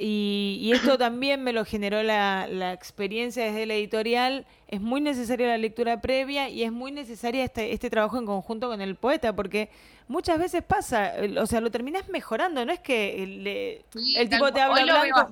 y, y esto también me lo generó la, la experiencia desde la editorial, es muy necesaria la lectura previa y es muy necesaria este, este trabajo en conjunto con el poeta, porque muchas veces pasa, o sea, lo terminás mejorando, no es que el, le- Sí, el tipo te habla blanco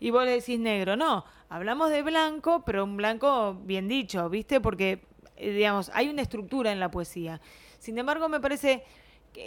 y vos le decís negro, no, hablamos de blanco, pero un blanco bien dicho, ¿viste? Porque, eh, digamos, hay una estructura en la poesía. Sin embargo, me parece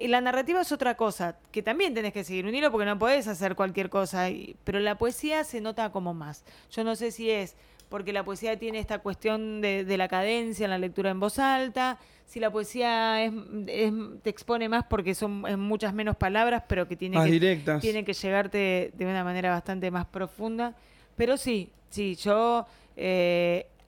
la narrativa es otra cosa, que también tenés que seguir un hilo porque no podés hacer cualquier cosa, pero la poesía se nota como más. Yo no sé si es porque la poesía tiene esta cuestión de, de la cadencia en la lectura en voz alta, si la poesía es, es- te expone más porque son es muchas menos palabras, pero que tiene que, directas. tiene que llegarte de una manera bastante más profunda. Pero sí, sí, yo eh,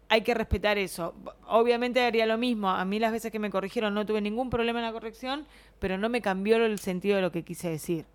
hay que respetar eso. Obviamente haría lo mismo. A mí las veces que me corrigieron no tuve ningún problema en la corrección, pero no me cambió el sentido de lo que quise decir.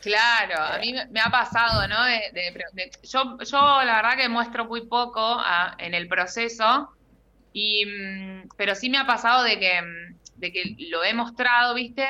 Claro, a mí me ha pasado, ¿no? De, de- de- yo, yo la verdad que muestro muy poco ah, en el proceso, y, mm, pero sí me ha pasado de que, mm, de que lo he mostrado, ¿viste?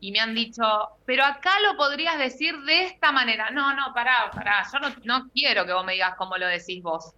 Y me han dicho, pero acá lo podrías decir de esta manera. No, no, pará, pará, yo no, no quiero que vos me digas cómo lo decís vos.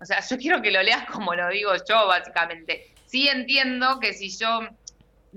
O sea, yo quiero que lo leas como lo digo yo, básicamente. Sí entiendo que si yo,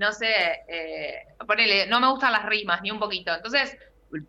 no sé, eh, ponele, no me gustan las rimas ni un poquito. Entonces,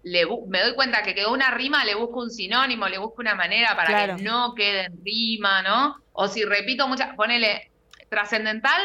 le me doy cuenta que quedó una rima, le busco un sinónimo, le busco una manera para Claro. que no quede en rima, ¿no? O si repito muchas, ponele trascendental,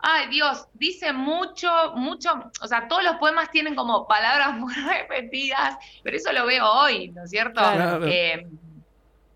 ay Dios, dice mucho, mucho, o sea, todos los poemas tienen como palabras muy repetidas, pero eso lo veo hoy, ¿no es cierto? Claro. Eh,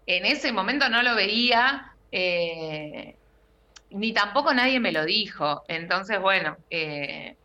en ese momento no lo veía, eh, ni tampoco nadie me lo dijo, entonces bueno, eh,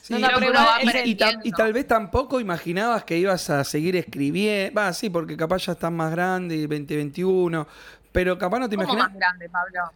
Sí, No, no, pero y, ta- y aprendiendo. tal vez tampoco imaginabas que ibas a seguir escribiendo. Va, sí, porque capaz ya estás más grande, 2021. Pero capaz no te ¿Cómo imaginas. más grande, Pablo?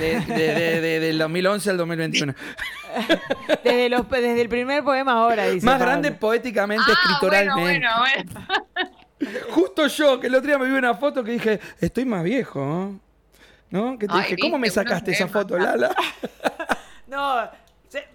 De, de- de- de- del 2011 al 2021. Desde, los, desde el primer poema ahora, dice. Más Pablo. grande poéticamente, Ah, escrituralmente. bueno, bueno, bueno. Justo yo, que el otro día me vi una foto que dije, estoy más viejo. ¿no? ¿No? Que te Ay, dije, ¿cómo me sacaste esa foto, Lala? No, se-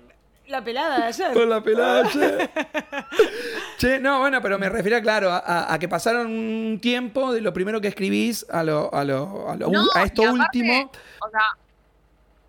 la pelada de ayer. Con la pelada, che. Che, no, bueno, pero me refería, claro, a, a- a que pasaron un tiempo de lo primero que escribís a lo, a lo, a lo No, a esto aparte, último. O sea,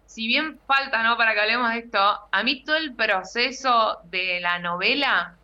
si bien falta, ¿no? Para que hablemos de esto, a mí todo el proceso de la novela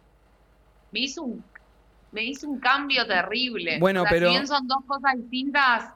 me hizo un, me hizo un cambio terrible. Bueno, O sea, pero- Si bien son dos cosas distintas,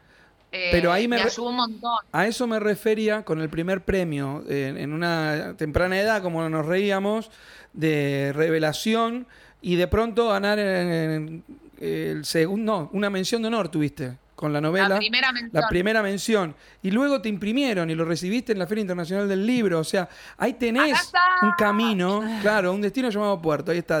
eh, Pero ahí me me re- ayudó un montón. A eso me refería con el primer premio, en, en una temprana edad, como nos reíamos, de revelación y de pronto ganar en- en el segundo, no, una mención de honor tuviste con la novela. La primera mención. La primera mención. Y luego te imprimieron y lo recibiste en la Feria Internacional del Libro. O sea, ahí tenés un camino, claro, un destino llamado Puerto. Ahí está,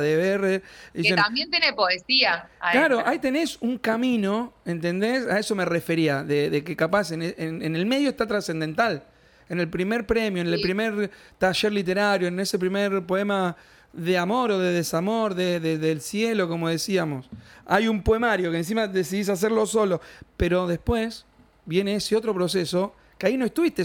DBR. que dicen- también tiene poesía. Claro, ahí tenés un camino, ¿entendés? A eso me refería, de, de que capaz en, en- en el medio está trascendental. En el primer premio, en el Sí. primer taller literario, en ese primer poema de amor o de desamor, de, de- del cielo, como decíamos. Hay un poemario que encima decidís hacerlo solo, pero después viene ese otro proceso que ahí no estuviste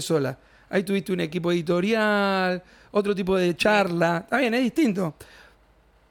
sola. Ahí tuviste un equipo editorial, otro tipo de charla. Está bien, es distinto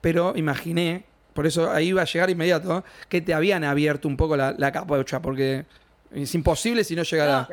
pero imaginé, por eso ahí iba a llegar inmediato, que te habían abierto un poco la, la capucha, porque es imposible si no llegara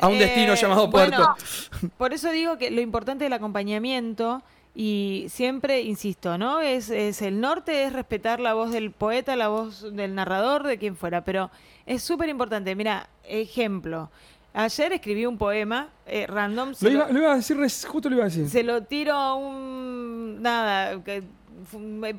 a un destino eh, llamado bueno, Puerto. Por eso digo que lo importante del acompañamiento, y siempre insisto, ¿no? Es, es el norte es respetar la voz del poeta, la voz del narrador, de quien fuera, pero es súper importante. Mira, ejemplo. Ayer escribí un poema eh, random. se Lo iba, lo iba a decir, justo lo iba a decir. se lo tiro a un nada que,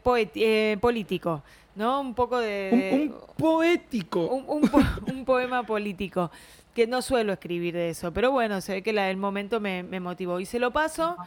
poet- eh, político, ¿no? Un poco de, Un, poético. un, un po- un poema político que no suelo escribir de eso, pero bueno, se ve que la, el momento me, me motivó y se lo paso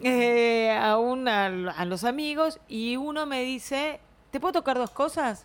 eh, a, un, a, a los amigos y uno me dice, ¿te puedo tocar dos cosas?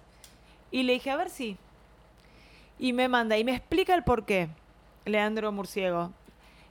Y le dije, a ver si. Y me manda y me explica el por qué, Leandro Murciego.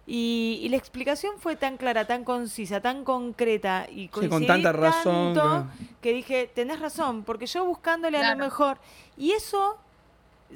Y, y la explicación fue tan clara, tan concisa, tan concreta y con coincidí tanta razón, tanto que dije, tenés razón, porque yo buscándole a Claro. lo mejor. Y eso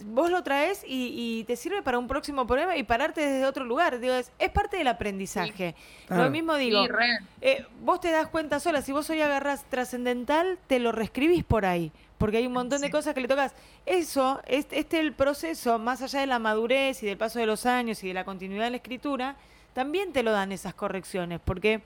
vos lo traes y, y te sirve para un próximo problema y pararte desde otro lugar. Digo, es, es parte del aprendizaje. Claro. Lo mismo digo, Sí, eh, vos te das cuenta sola, si vos hoy agarrás trascendental, te lo reescribís por ahí, porque hay un montón de cosas que le tocas. Eso, este, este el proceso, más allá de la madurez y del paso de los años y de la continuidad de la escritura, también te lo dan esas correcciones, porque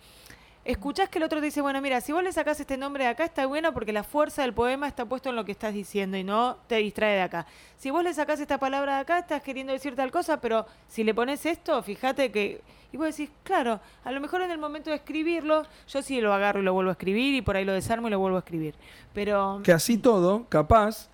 escuchás que el otro te dice, bueno, mira, si vos le sacás este nombre de acá está bueno porque la fuerza del poema está puesto en lo que estás diciendo y no te distrae de acá. Si vos le sacás esta palabra de acá, estás queriendo decir tal cosa, pero si le pones esto, fíjate que... Y vos decís, claro, a lo mejor en el momento de escribirlo, yo sí lo agarro y lo vuelvo a escribir y por ahí lo desarmo y lo vuelvo a escribir. Pero... Que así todo, capaz,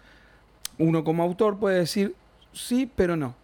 uno como autor puede decir sí, pero no.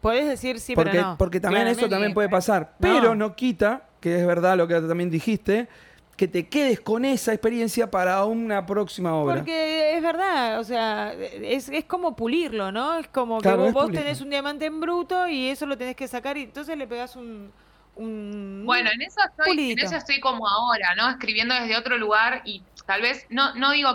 Podés decir sí, porque, pero no. porque también eso también puede pasar. No. Pero no quita, que es verdad lo que también dijiste, que te quedes con esa experiencia para una próxima obra. Porque es verdad, o sea, es, es como pulirlo, ¿no? Es como Claro, que vos, vos tenés un diamante en bruto y eso lo tenés que sacar y entonces le pegás un... un Bueno, en eso, estoy, en eso estoy como ahora, ¿no? Escribiendo desde otro lugar y tal vez, no, no digo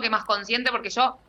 que más consciente, porque yo,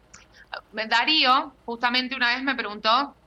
me- Darío justamente una vez me preguntó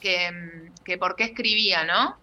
que, que por qué escribía, ¿no?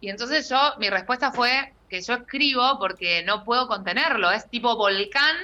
Y entonces yo, mi respuesta fue que yo escribo porque no puedo contenerlo, es tipo volcán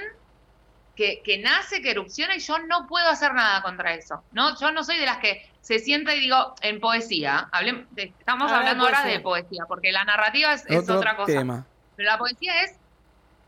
que, que nace, que erupciona y yo no puedo hacer nada contra eso, ¿no? Yo no soy de las que se sienta y digo, en poesía, hablem- de- estamos Ah, hablando ahora de poesía, porque la narrativa es, es otra cosa. tema. Pero la poesía es,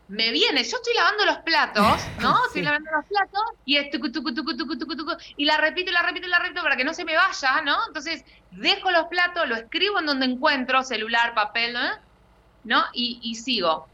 me viene, yo estoy lavando los platos, ¿no? Estoy lavando los platos y es tucu, tucu, tucu, tucu, tucu, tucu, y la repito, y la repito, y la repito para que no se me vaya, ¿no? Entonces, dejo los platos, lo escribo en donde encuentro, celular, papel, ¿no? ¿No? Y, y sigo.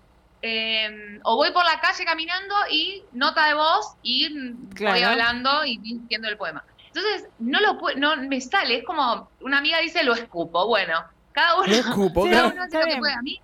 Eh, o voy por la calle caminando y nota de voz y voy hablando y diciendo el poema. Entonces, no lo pu- no me sale, es como una amiga dice, lo escupo. Bueno, cada uno Lo escupo, cada uno hace lo que puede. A mí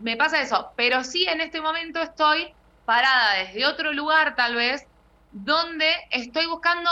me pasa eso, pero sí en este momento estoy parada desde otro lugar tal vez, donde estoy buscando,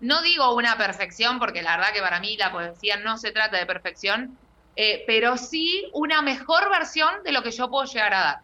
no digo una perfección, porque la verdad que para mí la poesía no se trata de perfección, eh, pero sí una mejor versión de lo que yo puedo llegar a dar,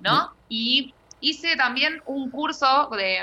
¿no? Y hice también un curso de,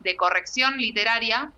de corrección literaria,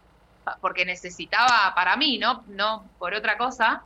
porque necesitaba para mí, ¿no? No por otra cosa,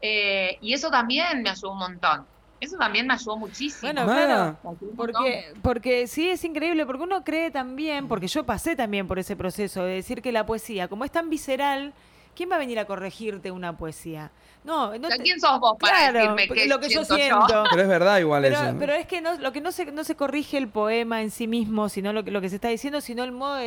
eh, y eso también me ayudó un montón. Eso también me ayudó muchísimo. Bueno, Mara, claro. Porque, porque sí es increíble, porque uno cree también, porque yo pasé también por ese proceso de decir que la poesía, como es tan visceral, ¿quién va a venir a corregirte una poesía? No, no te- ¿Quién sos vos para Claro, decirme qué lo que yo siento. Pero es verdad igual Pero, eso. ¿no? pero es que no, lo que no se, no se corrige el poema en sí mismo, sino lo que, lo que se está diciendo, sino el modo de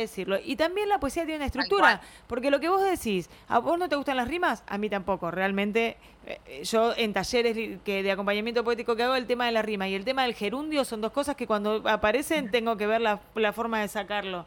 decirlo. Y también la poesía tiene una estructura, porque lo que vos decís, ¿a vos no te gustan las rimas? A mí tampoco. Realmente, eh, yo en talleres que de acompañamiento poético que hago, el tema de la rima y el tema del gerundio son dos cosas que cuando aparecen tengo que ver la, la forma de sacarlo.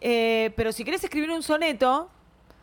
Eh, pero si querés escribir un soneto,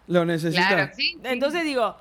Lo necesitas. Claro, sí. entonces digo,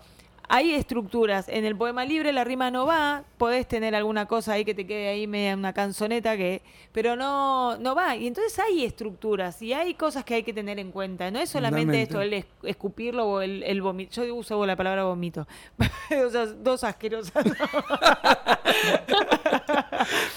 hay estructuras. En el poema libre la rima no va, podés tener alguna cosa ahí que te quede ahí media una canzoneta que, pero no, no va. Y entonces hay estructuras y hay cosas que hay que tener en cuenta. No es solamente esto, el es- escupirlo o el, el vomito. Yo uso la palabra vomito. o sea, dos asquerosas.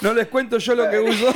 No les cuento yo lo que uso.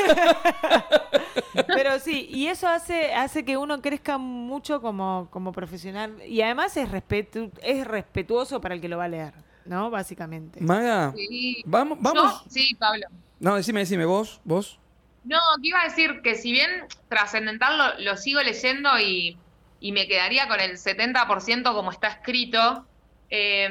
Pero sí, y eso hace, hace que uno crezca mucho como, como profesional. Y además es, respetu es respetuoso para el que lo va a leer, ¿no? Básicamente. Maga, Sí. vamos, vamos. sí, Pablo. No, decime, decime, vos, vos. No, que iba a decir que si bien trascendental lo, lo sigo leyendo y, y me quedaría con el 70% como está escrito, eh,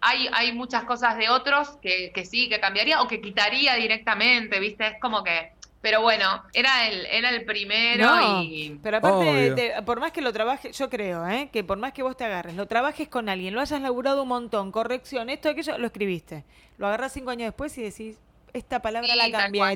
hay, hay muchas cosas de otros que, que sí, que cambiaría o que quitaría directamente, ¿viste? Es como que... Pero bueno, era el, era el primero No, y... pero aparte, te- por más que lo trabajes, yo creo, ¿eh? que por más que vos te agarres, lo trabajes con alguien, lo hayas laburado un montón, corrección, esto, aquello, lo escribiste. Lo agarras cinco años después y decís, esta palabra Sí, la tal cual.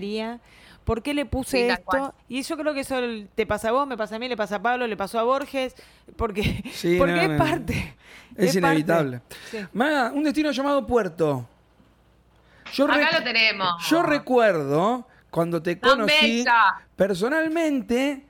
¿Por qué le puse Sí, esto? Y yo creo que eso te pasa a vos, me pasa a mí, le pasa a Pablo, le pasó a Borges, porque, Sí, porque no, es no. parte. Es, parte. inevitable. Sí. Maga, un destino llamado Puerto. Yo, Acá lo tenemos. yo recuerdo cuando te Tan conocí bella. personalmente,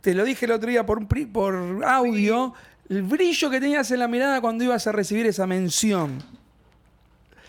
te lo dije el otro día por, por audio, el brillo que tenías en la mirada cuando ibas a recibir esa mención.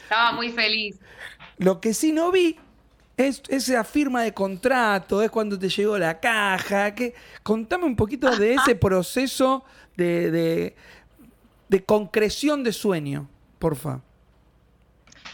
Estaba muy feliz. Lo que sí no vi es esa firma de contrato, es cuando te llegó la caja. Que, contame un poquito de ese proceso de, de, de concreción de sueño, porfa.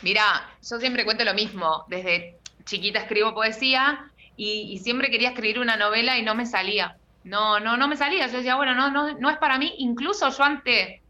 Mirá, yo siempre cuento lo mismo. Desde chiquita escribo poesía y, y siempre quería escribir una novela y no me salía. No, no, no me salía. Yo decía, bueno, no, no, no es para mí. Incluso yo ante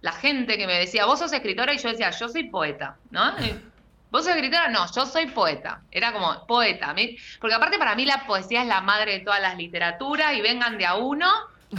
la gente que me decía, vos sos escritora, y yo decía, yo soy poeta, ¿no? ¿Vos sos escritora? No, yo soy poeta. Era como poeta. ¿me? Porque aparte para mí la poesía es la madre de todas las literaturas y vengan de a uno,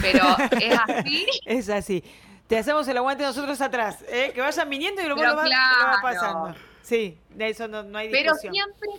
pero es así. Es así. Te hacemos el aguante nosotros atrás, ¿eh? que vayan viniendo y luego Pero lo va, lo va claro. pasando. Sí, de eso no, no hay Pero discusión. siempre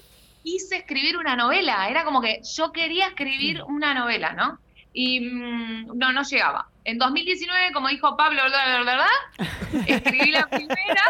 quise escribir una novela. Era como que yo quería escribir una novela, ¿no? Y mm, no, no llegaba. En 2019, como dijo Pablo, bla, bla, bla, escribí la primera,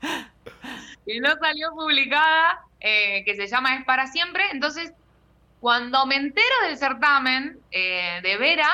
que no salió publicada, eh, que se llama Es para siempre. Entonces, cuando me entero del certamen eh, de Vera,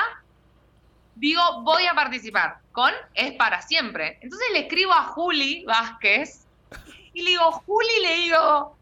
digo, voy a participar con Es para siempre. Entonces le escribo a Juli Vázquez y le digo, Juli, le digo,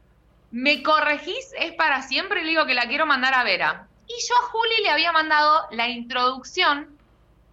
¿me corregís? Es para siempre. Y le digo que la quiero mandar a Vera. Y yo a Juli le había mandado la introducción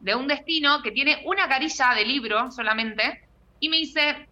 de un destino que tiene una carilla de libro solamente. Y me dice,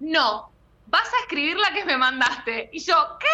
no, vas a escribir la que me mandaste. Y yo, ¿qué?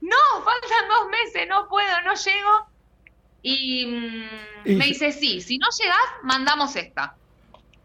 No, faltan dos meses, no puedo, no llego. Y, mm, Y- me dice, sí, si no llegas, mandamos esta.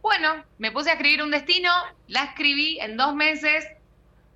Bueno, me puse a escribir un destino, la escribí en dos meses.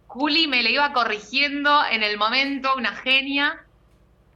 Juli me le iba corrigiendo en el momento, una genia.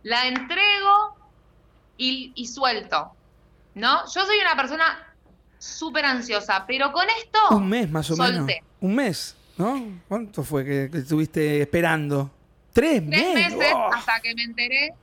La entrego y, y suelto. ¿No? Yo soy una persona súper ansiosa, pero con esto. Un mes más o menos. Un mes, ¿no? ¿Cuánto fue que, que estuviste esperando? ¿Tres, Tres meses ¡Oh! hasta que me enteré.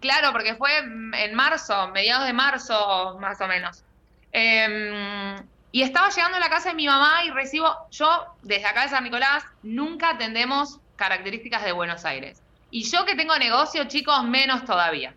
Claro, porque fue en marzo, mediados de marzo, más o menos. Eh, y estaba llegando a la casa de mi mamá y recibo, yo desde acá de San Nicolás, nunca atendemos características de Buenos Aires. Y yo que tengo negocio, chicos, menos todavía.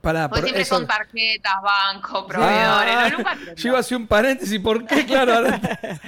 Pará, Pues por siempre eso- con tarjetas, banco, proveedores, Ah, no, nunca atiendo. Yo iba a hacer un paréntesis, ¿por qué? Claro, ahora-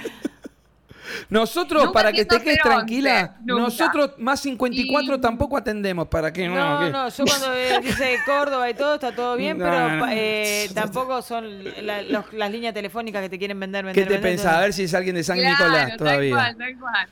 Nosotros, Nunca para que te quedes 011, tranquila, nunca. nosotros más 54 Y- tampoco atendemos, ¿para qué? No, ¿qué? no, yo cuando eh, dice Córdoba y todo, está todo bien, No, pero no, no. eh, tampoco son la- los- las líneas telefónicas que te quieren vender, ¿Qué vender, te vender, pensás? A ver si es alguien de San Claro, Nicolás tal todavía. cual, tal cual.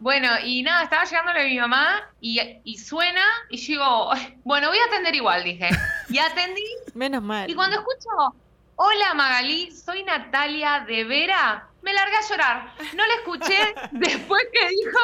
Bueno, y nada, estaba llegándole a mi mamá y, y suena y yo digo, bueno, voy a atender igual, dije. Y atendí Menos mal. y cuando escucho, Hola Magalí, soy Natalia de Vera. Me largué a llorar. No la escuché después que dijo,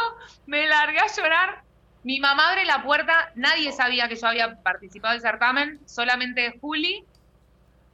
me largué a llorar. Mi mamá abre la puerta, nadie sabía que yo había participado del certamen, solamente Juli,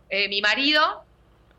eh, mi marido,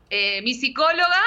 eh, mi psicóloga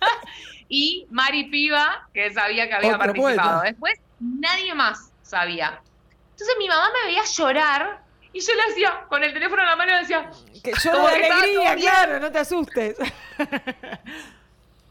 y Mari Piva, que sabía que había participado. poeta. Después nadie más sabía. Entonces mi mamá me veía llorar y yo le hacía, con el teléfono en la mano, le decía, Que yo Como de alegría, claro, no te asustes.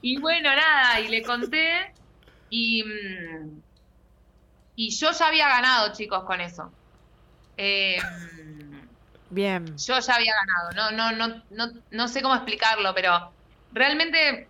Y bueno, nada, y le conté y, mm, y yo ya había ganado, chicos, con eso. Eh, Bien. yo ya había ganado, no, no, no, no, no sé cómo explicarlo, pero realmente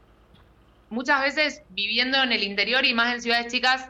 muchas veces viviendo en el interior y más en ciudades chicas,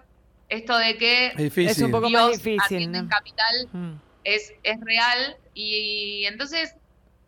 esto de que Es difícil. Es un poco Dios más difícil, Mm. es, es real y entonces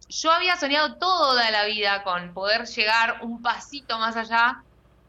yo había soñado toda la vida con poder llegar un pasito más allá,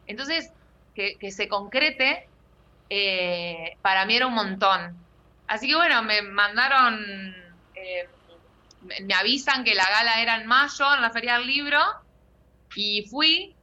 entonces que, que se concrete, eh, para mí era un montón. Así que bueno, me mandaron, eh, me, avisan que la gala era en mayo, en la Feria del Libro, y fui.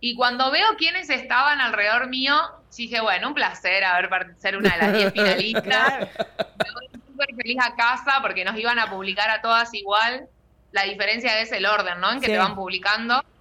Y cuando veo quiénes estaban alrededor mío, dije, bueno, un placer haber ser una de las 10 finalistas Claro. me voy súper feliz a casa porque nos iban a publicar a todas igual. La diferencia es el orden, ¿no? En que Sí. te van publicando.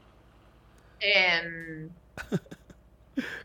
Eh,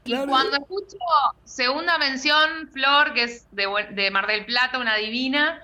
Claro. Y cuando escucho segunda mención, Flor, que es de, de Mar del Plata, una divina,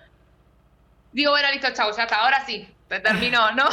digo, bueno, listo, chau, ya está, ahora sí, se terminó, ¿no?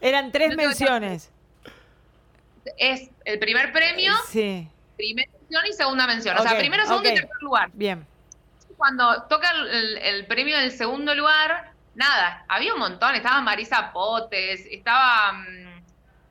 Eran tres No menciones. es el primer premio, Sí. primera mención y segunda mención. O sea, primero, segundo ok. y tercer lugar. Bien. Cuando toca el, el- el premio del segundo lugar, nada, había un montón. Estaba Marisa Potes, estaba mm,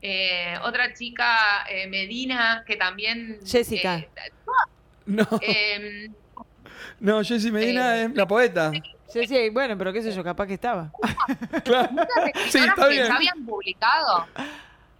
eh, otra chica, eh, Medina, que también... Jessica. eh, No, eh, no, Jessy Medina Eh, es la poeta. Sí, sí, bueno, pero qué sé yo, capaz que estaba. Claro. muchas Sí, está que bien. ya habían publicado.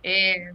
Eh,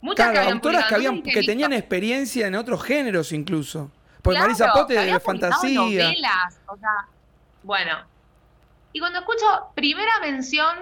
muchas Claro, que habían autoras que, habían, que tenían experiencia en otros géneros incluso. Porque Claro, Marisa Pote de fantasía. novelas, o sea, bueno. Y cuando escucho primera mención,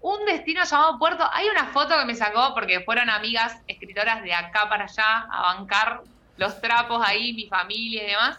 un destino llamado Puerto, hay una foto que me sacó porque fueron amigas escritoras de acá para allá a bancar los trapos ahí, mi familia y demás.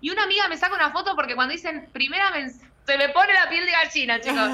Y una amiga me saca una foto porque cuando dicen primera mención, se me pone la piel de gallina, chicos.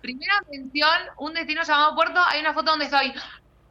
Primera mención, un destino llamado Puerto, hay una foto donde estoy.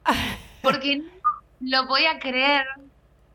Porque no lo podía creer.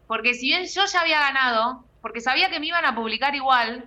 Porque si bien yo ya había ganado, porque sabía que me iban a publicar igual,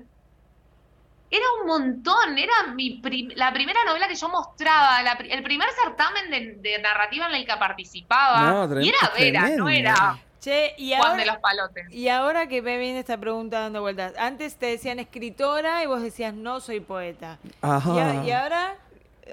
era un montón. Era mi prim- la primera novela que yo mostraba, la el primer certamen de, de narrativa en el que participaba. No, y era Vera, no era Che, y Juan de ahora, los Palotes. y ahora que me viene esta pregunta dando vueltas. Antes te decían escritora y vos decías no soy poeta. Y, Ajá. a- y ahora,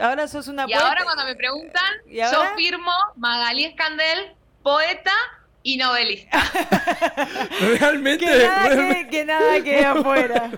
ahora sos una Y poeta. ahora cuando me preguntan, ¿Y yo firmo Magalí Escandel, poeta y novelista. Realmente, Que nada, realmente- que, que nada quede afuera.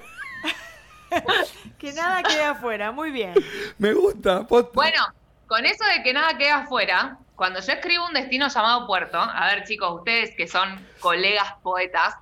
que nada quede afuera. Muy bien. me gusta. posta. Bueno, con eso de que nada queda afuera, cuando yo escribo un destino llamado Puerto, a ver chicos, ustedes que son colegas poetas,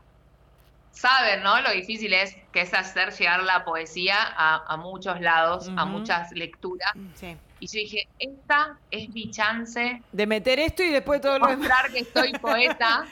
saben, ¿no? Lo difícil es que es hacer llegar la poesía a, a muchos lados, a muchas lecturas. Sí. Y yo dije, esta es mi chance De meter esto y después todo de lo demás. mostrar que soy poeta.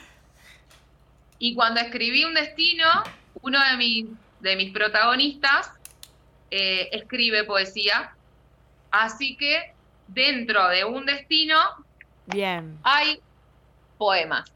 Y cuando escribí un destino, uno de mis, de mis protagonistas eh, escribe poesía. Así que dentro de un destino Bien. hay poemas.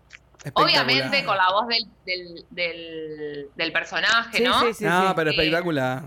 Obviamente con la voz del, del, del- del personaje, Sí, ¿no? sí, sí. no, sí. pero Eh, espectacular.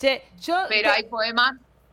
Che, yo. Pero hay poemas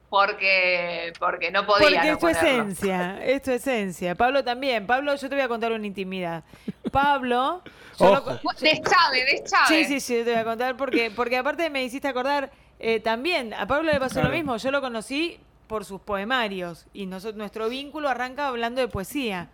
porque, porque no podía. Porque no es tu ponerlo. esencia, es tu esencia. Pablo también. Pablo, yo te voy a contar una intimidad. Pablo. lo Ojo. co- Deschave, deschave. Sí, sí, sí, yo te voy a contar porque, porque aparte me hiciste acordar eh, también, a Pablo le pasó Claro. lo mismo, yo lo conocí por sus poemarios y noso- nuestro vínculo arranca hablando de poesía.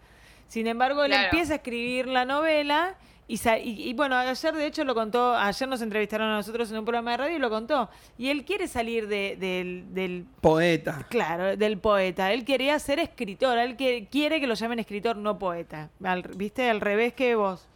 Sin embargo, él Claro. empieza a escribir la novela y, y- y bueno, ayer de hecho lo contó, ayer nos entrevistaron a nosotros en un programa de radio y lo contó. Y él quiere salir de- del, del Poeta. Claro, del poeta. Él quería ser escritor, él que, quiere que lo llamen escritor, no poeta. Al- ¿Viste? Al revés que vos.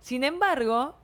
Sin embargo,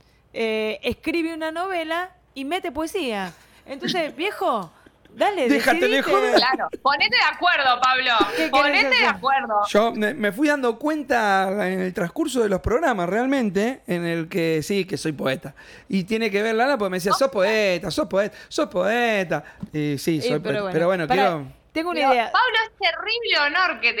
eh, escribe una novela y mete poesía. Entonces, viejo, Dale, Déjate de decidite. joder. Claro. Ponete de acuerdo, Pablo. ¿Qué querés Ponete de acuerdo. Yo me, fui dando cuenta en el transcurso de los programas, realmente, en el que sí, que soy poeta. Y tiene que ver Lala porque me decía, sos poeta, sos poeta, sos poeta. Y sí, soy Eh, poeta. Pero bueno, quiero... Tengo una Pero, idea. Pablo, es terrible honor que te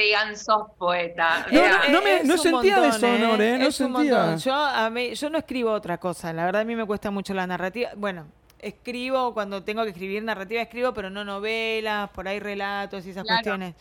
digan sos poeta. No, no, no me- no un sentía montón, deshonor, ¿eh? No Es un sentía. montón. Yo, a mí- yo no escribo otra cosa. La verdad, a mí me cuesta mucho la narrativa. Bueno, escribo cuando tengo que escribir narrativa, escribo, pero no novelas, por ahí relatos y esas Claro. cuestiones.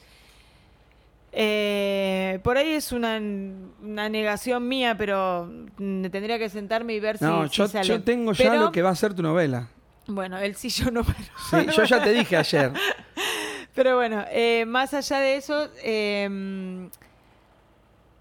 Eh, por ahí es una, una negación mía, pero mm, tendría que sentarme y ver si, No, si yo, sale. yo tengo ya Pero, lo que va a ser tu novela. Bueno, él sí, yo no. Sí, yo ya te dije ayer. Pero bueno, eh, más allá de eso, eh,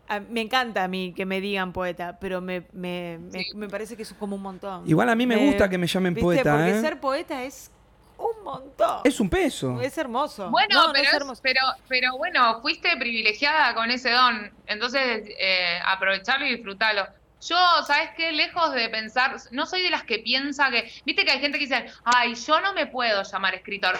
a- me encanta a mí que me digan poeta, pero me, me, me- me parece que eso es como un montón. Igual a mí me gusta que me llamen ¿viste? poeta, Porque ¿eh? ser poeta es un montón. Es un peso. Es hermoso. Bueno, No, no pero, es es- hermoso. pero, pero bueno, fuiste privilegiada con ese don. Entonces, eh, aprovecharlo y disfrutarlo. Yo, ¿sabes qué? Lejos de pensar, no soy de las que piensa que, viste que hay gente que dice, ay, yo no me puedo llamar escritor.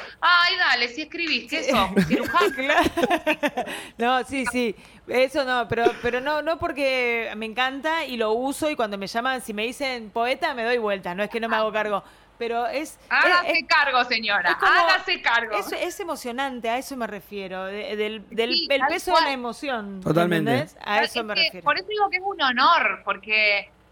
Ay, dale, si escribís, ¿qué sos? ¿Un cirujano? No, sí, sí. Eso no, pero, pero no, no porque me encanta y lo uso y cuando me llaman, si me dicen poeta, me doy vuelta. No es que no me hago cargo. Pero es. Hágase es- es- cargo, señora, es como- hágase cargo. Es, es emocionante, a eso me refiero. de- del del Sí, el peso cual. de la emoción. Totalmente. ¿entendés? A Es eso me que refiero. Por eso digo que es un honor, porque,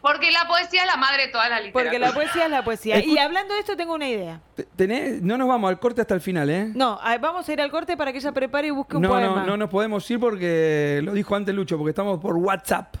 porque la poesía es la madre de toda la literatura. Porque la poesía es la poesía. Y hablando de esto, tengo una idea. Te- tenés- no nos vamos al corte hasta el final, ¿eh? No, a- vamos a ir al corte para que ella prepare y busque un No, poema. no, no nos podemos ir porque lo dijo antes Lucho, porque estamos por WhatsApp.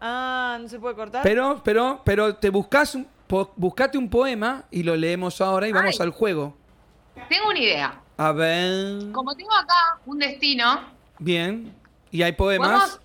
Ah, no se puede cortar. Pero, pero, pero te buscas un, po- buscate un poema y lo leemos ahora y vamos Ay. al juego. Tengo una idea. A ver. Como tengo acá un destino, Bien. ¿Y hay poemas?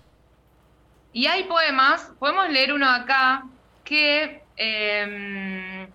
Y hay poemas, podemos leer uno acá que, eh,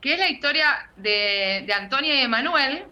que es la historia de, de Antonia y Emanuel,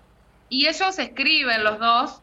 y ellos escriben los dos,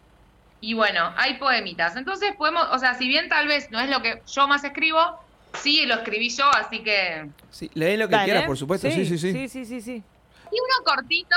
y bueno, hay poemitas. Entonces podemos, o sea, si bien tal vez no es lo que yo más escribo, sí lo escribí yo, así que... Sí, lee lo que Dale. quieras, por supuesto. Sí, sí, sí. Sí, sí, sí, sí. Y uno cortito,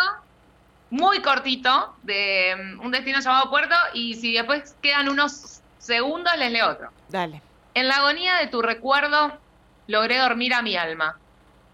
muy cortito, de mm, un destino llamado Puerto, y si después quedan unos segundos, les leo otro. Dale. En la agonía de tu recuerdo logré dormir a mi alma.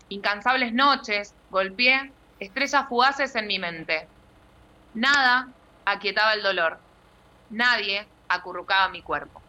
Incansables noches, golpeé estrellas fugaces en mi mente. Nada aquietaba el dolor. Nadie acurrucaba mi cuerpo.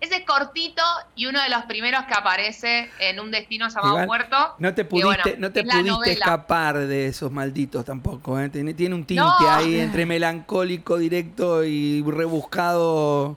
Ese es cortito y uno de los primeros que aparece en un destino llamado Igual, Puerto. No te pudiste, bueno, no te es pudiste escapar de esos malditos tampoco. ¿eh? Tiene, tiene un tinte No. ahí entre melancólico, directo y rebuscado.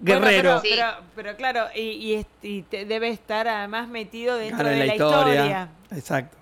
Bueno, Guerrero. pero, Sí. pero, pero claro, y, y te- debe estar además metido dentro de la, historia. Exacto.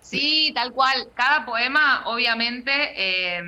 Sí, tal cual. Cada poema, obviamente, eh,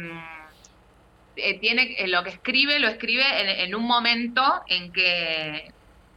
eh, tiene eh, lo que escribe, lo escribe en, un momento en que,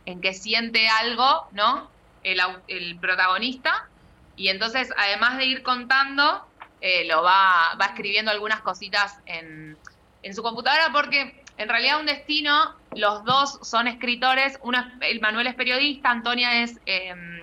en que siente algo, ¿no? El, el protagonista. Y entonces, además de ir contando, eh, lo va, va escribiendo algunas cositas en, en su computadora, porque en realidad un destino, los dos son escritores, uno el Manuel es periodista, Antonia es em,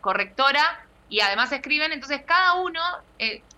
correctora, y además escriben, entonces cada uno,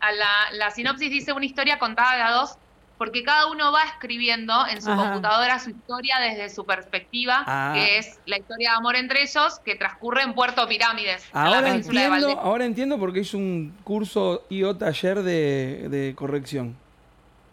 a la, la sinopsis dice una historia contada de a dos, porque cada uno va escribiendo en su Ajá. computadora su historia desde su perspectiva, Ah. que es la historia de amor entre ellos, que transcurre en Puerto Pirámides, en la Ahora península de entiendo, Valdés. ahora entiendo porque hice un curso y o taller de, de corrección.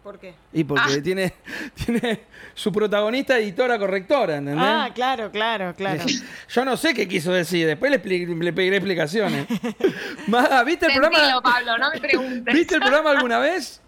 ¿Por qué? Y porque Ah. tiene, tiene su protagonista editora correctora, ¿entendés? Ah, claro, claro, claro. Yo no sé qué quiso decir, después le, pediré explicaciones. ¿Viste el Sentilo, programa? Pablo, no me preguntes. ¿Viste el programa alguna vez?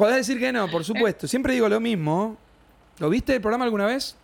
Podés decir que no, por supuesto. Siempre digo lo mismo. ¿Lo viste el programa alguna vez?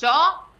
¿Yo?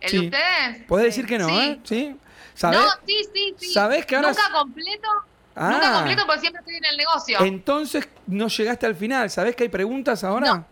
¿El Sí. de ustedes? Podés decir que no, Sí. ¿eh? ¿Sí? ¿Sabés? No, sí, sí, sí. ¿Sabés que ahora- Nunca completo, Ah. nunca completo porque siempre estoy en el negocio. Entonces no llegaste al final. ¿Sabés que hay preguntas ahora? No.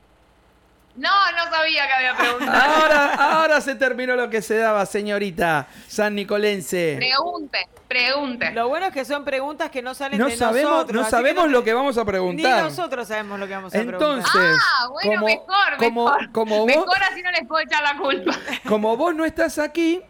No, no sabía que había preguntas. Ahora, ahora se terminó lo que se daba, señorita San Nicolense. Pregunte, pregunte. Lo bueno es que son preguntas que no salen No de sabemos, nosotros. no sabemos no- lo que vamos a Ni preguntar. nosotros sabemos lo que vamos a Entonces, preguntar. Ah, bueno, como, mejor, como, mejor. como vos, Mejor así no les puedo echar la culpa. como vos no estás aquí,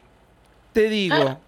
te digo,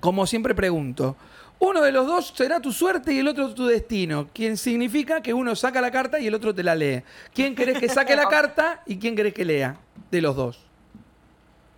como siempre pregunto, uno de los dos será tu suerte y el otro tu destino. Quien significa que uno saca la carta y el otro te la lee. ¿Quién querés que saque la carta y quién querés que lea? De los dos.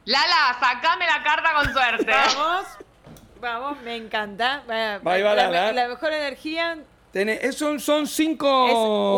Lala, sacame la carta con suerte. Vamos, vamos, me encanta. Va- va la mejor energía. Tenés- son, son cinco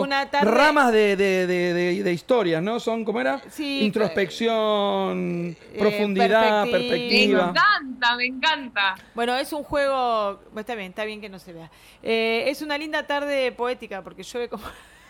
Es una tarde- ramas de, de, de- de- de historias, ¿no? Son, ¿cómo era? Sí, Introspección, eh, profundidad, perspectiva. Me encanta, me encanta. Bueno, es un juego. Está bien, está bien que no se vea. Eh, es una linda tarde poética porque llueve como.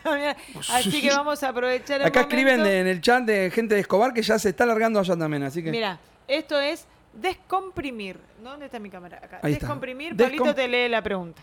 Así que vamos a aprovechar el Acá momento. escriben de- en el chat de gente de Escobar que ya se está alargando allá también, así que... Mira, esto es descomprimir. ¿Dónde está mi cámara? Acá. Ahí está. descomprimir. Descom- Pablito te lee la pregunta.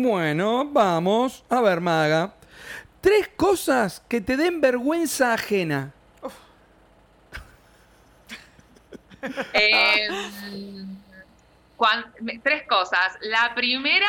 Bueno, vamos. A ver, Maga. Tres cosas que te den vergüenza ajena. Eh, cuan- tres cosas. La primera,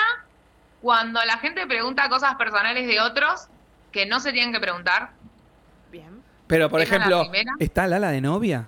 cuando la gente pregunta cosas personales de otros que no se tienen que preguntar. Bien. Pero, por Esa la ejemplo, primera. ¿está Lala de novia?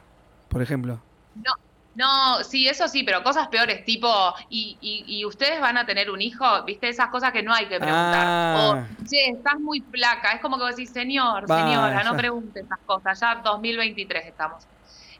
Por ejemplo. No, no, sí, eso sí, pero cosas peores, tipo, y, y, y ustedes van a tener un hijo, viste, esas cosas que no hay que preguntar. Ah. O, che, estás muy flaca, es como que vos decís, señor, señora, no pregunte esas cosas, ya 2023 estamos.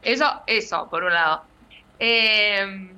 Eso, eso, por un lado. Eh,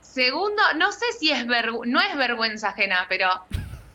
segundo, no sé si es vergüenza, no es vergüenza ajena, pero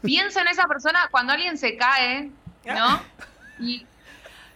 pienso en esa persona cuando alguien se cae, ¿no? Y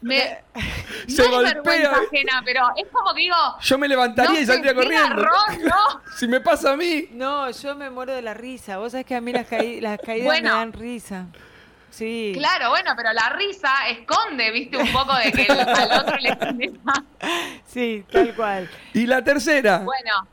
me, no Se es golpea, vergüenza ¿viste? ajena, pero es como que digo, Yo me levantaría no y saldría corriendo. garrón, ¿no? si me pasa a mí. No, yo me muero de la risa. Vos sabés que a mí las, caí- las caídas Bueno. me dan risa. Sí. Claro, bueno, pero la risa esconde, viste, un poco de que el- al otro le. Sí, tal cual. Y la tercera. Bueno,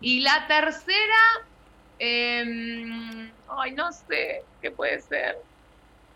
y la tercera, em, ay, no sé qué puede ser.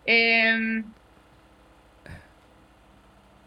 Em,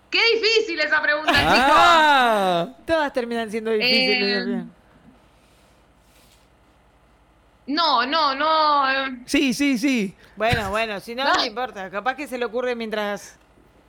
qué difícil esa pregunta, chicos. Ah, Todas terminan siendo difíciles. Eh. No, no, no. em, sí, sí, sí. Bueno, bueno, si no, No. no importa. Capaz que se le ocurre mientras.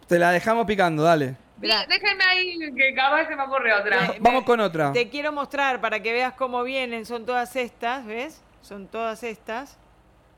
Te la dejamos picando, dale. Mirá. Déjenme ahí que capaz se me ocurre otra. Eh, Vamos me- con otra. Te quiero mostrar para que veas cómo vienen. Son todas estas, ¿ves? Son todas estas.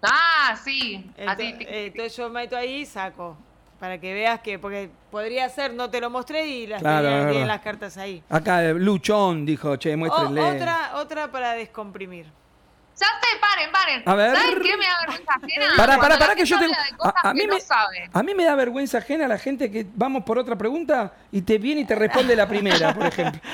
Ah, sí. Ento- Así, eh, entonces yo meto ahí y saco. Para que veas que, porque podría ser, no te lo mostré y las Claro, tienen las cartas ahí. Acá eh, Luchón dijo, che, O- muéstrenle. otra, otra para descomprimir. Ya sé, paren, paren. A ver. ¿Saben qué me da vergüenza ajena? Pará, la pará, que gente yo te. habla de cosas A, a mí que me, no saben. a mí me da vergüenza ajena la gente que vamos por otra pregunta y te viene y te responde la primera, por ejemplo.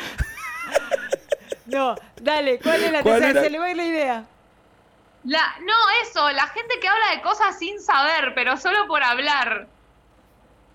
No, dale, ¿cuál es la ¿Cuál tercera? era? Se le va a ir la idea. La, no, eso, la gente que habla de cosas sin saber, pero solo por hablar.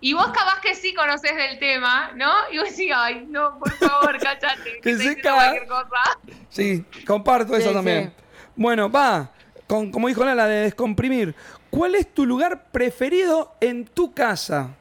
Y vos capaz que sí conoces del tema, ¿no? Y vos decís, ay, no, por favor, cállate. Que cualquier cosa. Sí, comparto eso Sí, también. sí. Bueno, va. Con, como dijo Lala, de descomprimir. ¿Cuál es tu lugar preferido en tu casa?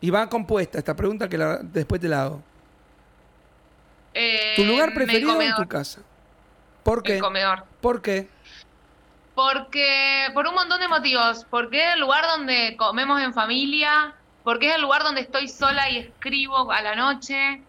Y va compuesta esta pregunta que la- después te la hago. Eh, ¿Tu lugar el preferido en tu casa? ¿Por qué? El comedor. ¿Por qué? Porque, por un montón de motivos. Porque es el lugar donde comemos en familia, porque es el lugar donde estoy sola y escribo a la noche,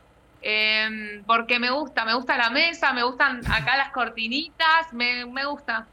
em, porque me gusta, me gusta la mesa, me gustan acá las cortinitas, me, me gusta.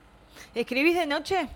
¿Escribís de noche?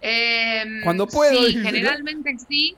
Em, Cuando puedo, Sí, generalmente sí.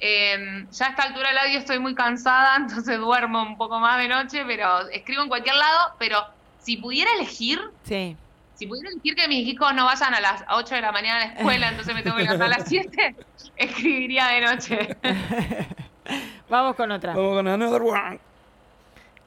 Em, ya a esta altura del audio estoy muy cansada, entonces duermo un poco más de noche, pero escribo en cualquier lado, pero si pudiera elegir, Sí. Si pudiera elegir que mis hijos no vayan a las 8 de la mañana a la escuela, entonces me tengo que levantar a las 7, escribiría de noche. Vamos con otra. Vamos con another one.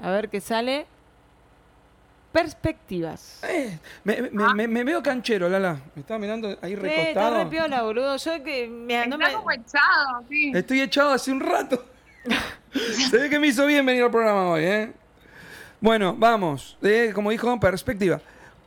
A ver qué sale. Perspectivas. Eh, me, me- Ah. me- me veo canchero, Lala. Me estaba mirando ahí Eh, está recostado. re piola, boludo. Yo que. mira, no Está me- como echado, sí. Estoy echado hace un rato. Se ve que me hizo bien venir al programa hoy, ¿eh? Bueno, vamos. Eh, como dijo, perspectiva.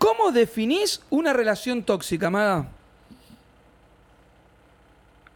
¿Cómo definís una relación tóxica, Maga?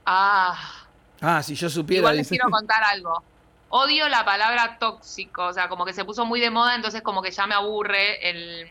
Ah, Ah, si yo supiera. igual les quiero contar algo. Odio la palabra tóxico, o sea, como que se puso muy de moda, entonces como que ya me aburre el,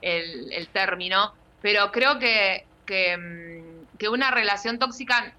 el, el término, pero creo que, que, mm, que una relación tóxica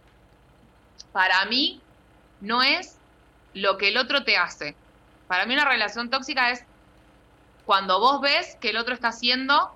para mí no es lo que el otro te hace. Para mí una relación tóxica es cuando vos ves que el otro está haciendo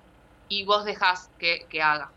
y vos dejás que, que haga.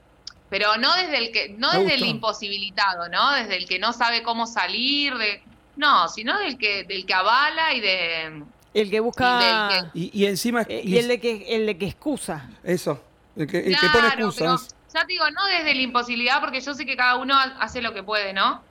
Pero no desde el que, no desde el imposibilitado, ¿no? Desde el que no sabe cómo salir, de, no, sino del que, del que avala y de, El que busca. Y Y, y encima. eh, y y el de que el de que excusa. Eso. El que, el que pone Claro, excusas. pero ya te digo, no desde la imposibilidad, porque yo sé que cada uno ha- hace lo que puede, ¿no?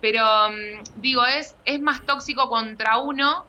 Pero mm, digo, es, es más tóxico contra uno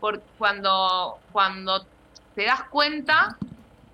por cuando, cuando te das cuenta,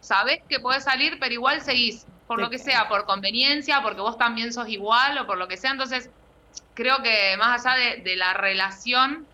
sabes que puedes salir, pero igual seguís, por lo que sea, por conveniencia, porque vos también sos igual o por lo que sea. Entonces, creo que más allá de, de la relación,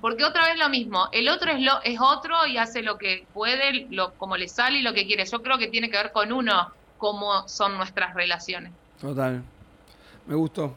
porque otra vez lo mismo, el otro es lo es otro y hace lo que puede, lo como le sale y lo que quiere. Yo creo que tiene que ver con uno cómo son nuestras relaciones. Total. Me gustó.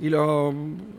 Y lo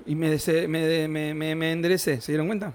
y me, dese- me, me, me, me enderecé, ¿se dieron cuenta?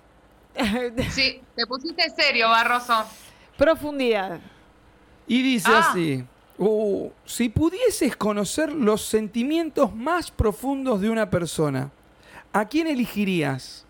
Sí, te pusiste serio, Barroso. Profundidad. Y dice Ah. así. uh, si pudieses conocer los sentimientos más profundos de una persona, ¿a quién elegirías?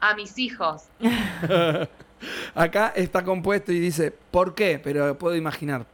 A mis hijos. Acá está compuesto y dice, ¿por qué? Pero puedo imaginar.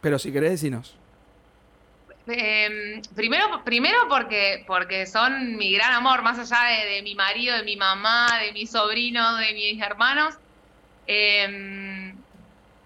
Pero si querés, decinos. Eh, primero, primero porque, porque son mi gran amor, más allá de, de mi marido, de mi mamá, de mis sobrinos, de mis hermanos. Eh,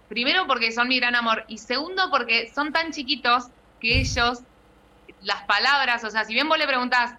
primero porque son mi gran amor. Y segundo porque son tan chiquitos que ellos, las palabras, o sea, si bien vos le preguntás,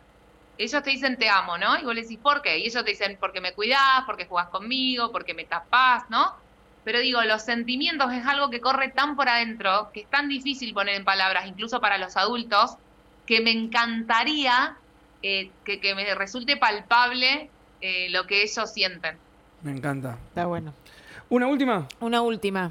ellos te dicen te amo, ¿no? Y vos le decís ¿por qué? Y ellos te dicen porque me cuidás, porque jugás conmigo, porque me tapás, ¿no? Pero digo, los sentimientos es algo que corre tan por adentro, que es tan difícil poner en palabras, incluso para los adultos, que me encantaría eh, que, que me resulte palpable eh, lo que ellos sienten. Me encanta. Está bueno. ¿Una última? Una última.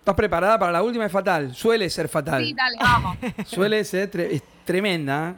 ¿Estás preparada para la última? Es fatal. Suele ser fatal. Sí, dale, vamos. Suele ser tre- es tremenda.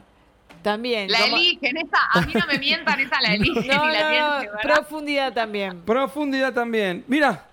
También. La como- eligen, esa, a mí no me mientan, esa la eligen No, y la no, tienen no, que ver. profundidad también. Profundidad también. Mira,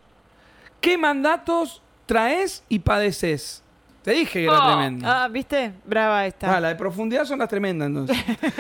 ¿qué mandatos traes y padeces? Te dije que era Oh. tremenda. Ah, ¿viste? Brava esta. Ah, la de profundidad son las tremendas entonces.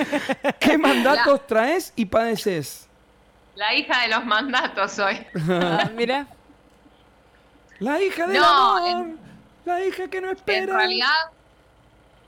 ¿Qué mandatos traes y padeces? La hija de los mandatos soy. Ah, mira. La hija del No, amor. en- la hija que no espera. En realidad,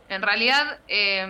en realidad, eh,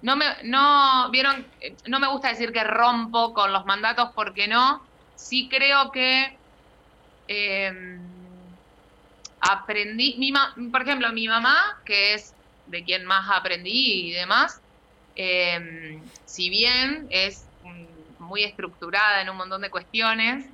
no me, no, vieron, no me gusta decir que rompo con los mandatos porque no. Sí creo que eh, aprendí, mi ma- por ejemplo, mi mamá, que es de quien más aprendí y demás, eh, si bien es muy estructurada en un montón de cuestiones,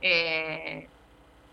eh,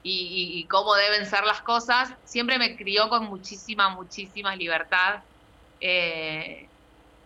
y, y- y cómo deben ser las cosas, siempre me crió con muchísima, muchísima libertad eh,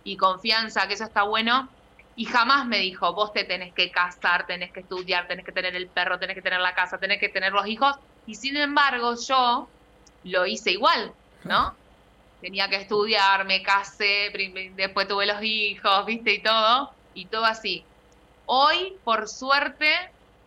y confianza, que eso está bueno. Y jamás me dijo, vos te tenés que casar, tenés que estudiar, tenés que tener el perro, tenés que tener la casa, tenés que tener los hijos. Y sin embargo, yo lo hice igual, ¿no? Tenía que estudiar, me casé, después tuve los hijos, viste, y todo, y todo así. Hoy, por suerte,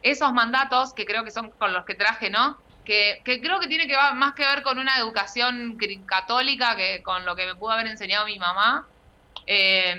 esos mandatos, que creo que son con los que traje, ¿no? Que, creo que tiene que va- más que ver con una educación católica que con lo que me pudo haber enseñado mi mamá. Eh,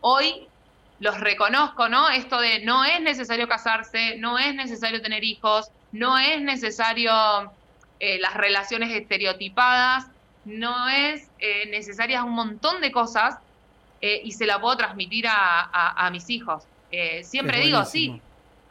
hoy los reconozco, ¿no? Esto de no es necesario casarse, no es necesario tener hijos, no es necesario eh, las relaciones estereotipadas, no es eh, necesarias un montón de cosas eh, y se la puedo transmitir a, a- a mis hijos. Eh, siempre digo, sí,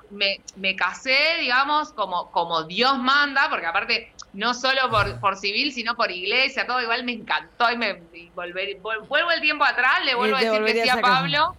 me, me casé, digamos, como, como Dios manda, porque aparte no solo por, por civil, sino por iglesia, todo igual me encantó y me y volver, vol- vuelvo el tiempo atrás, le vuelvo a decir que sí a. Pablo.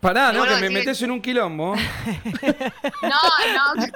Pará, no, que me metes en un quilombo. No, no,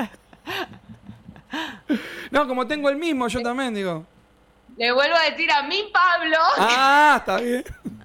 No, como tengo el mismo, yo también digo. le vuelvo a decir a mi Pablo. Ah, está bien.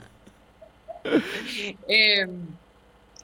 Eh,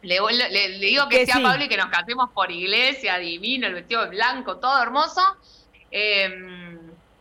le, vuelvo- le- le digo que, Que sea sí. Pablo y que nos casemos por iglesia, divino, el vestido de blanco, todo hermoso. Eh,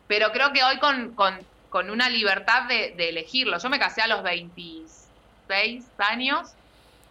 pero creo que hoy con, con- con una libertad de, de elegirlo. Yo me casé a los 26 años.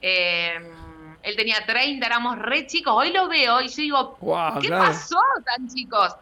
Eh, él tenía 30, éramos re chicos. Hoy lo veo y yo digo, Wow, ¿Qué claro. pasó tan chicos?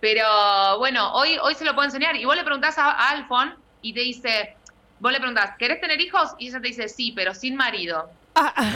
Pero bueno, hoy, hoy se lo puedo enseñar. Y vos le preguntás a, a Alfon y te dice, vos le preguntás, ¿querés tener hijos? Y ella te dice, sí, pero sin marido.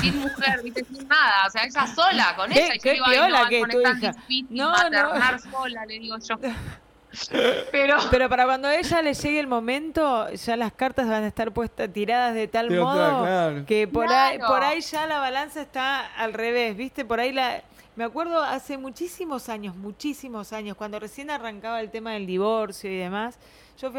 sin mujer, ¿viste? sin nada. O sea, ella sola, con Qué- ella. Y yo qué digo, ay, piola no, que con tu esta hija. No, no. maternar sola, le digo yo. Pero, Pero para cuando a ella le llegue el momento, ya las cartas van a estar puestas, tiradas de tal modo claro. que por ahí, por ahí ya la balanza está al revés, ¿viste? Por ahí la... Me acuerdo hace muchísimos años, muchísimos años, cuando recién arrancaba el tema del divorcio y demás, yo fui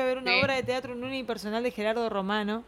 a ver una Sí. obra de teatro en unipersonal de Gerardo Romano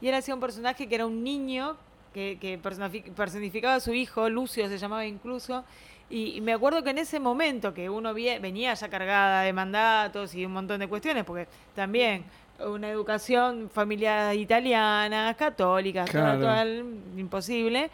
y él hacía un personaje que era un niño que, que personificaba a su hijo, Lucio se llamaba incluso, y, y me acuerdo que en ese momento que uno venía ya cargada de mandatos y un montón de cuestiones, porque también una educación familiar italiana, católica, Claro. toda el- imposible,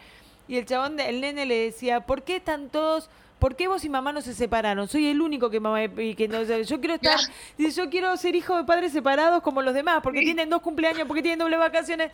y el chabón, de- el nene le decía, ¿por qué están todos... ¿Por qué vos y mamá no se separaron? Soy el único que mamá y que no, yo quiero estar, dice, yo quiero ser hijo de padres separados como los demás, porque Sí. tienen dos cumpleaños, porque tienen doble vacaciones.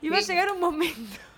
Y va a llegar un momento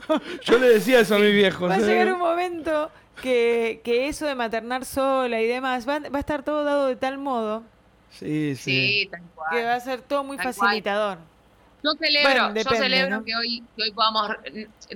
Yo le decía eso a mi viejo. Va a llegar un momento que, que eso de maternar sola y demás va, va a estar todo dado de tal modo Sí, sí. sí, tal cual. que va a ser todo muy Tal cual. facilitador. Yo celebro, Bueno, yo celebro ¿no? que hoy que hoy podamos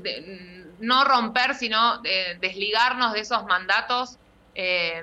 de- mm, no romper, sino eh, desligarnos de esos mandatos eh,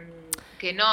que no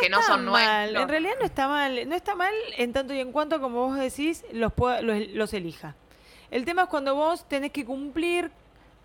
Que no, son mal, nuestros. en realidad no está mal, no está mal en tanto y en cuanto como vos decís los, los, los elija. El tema es cuando vos tenés que cumplir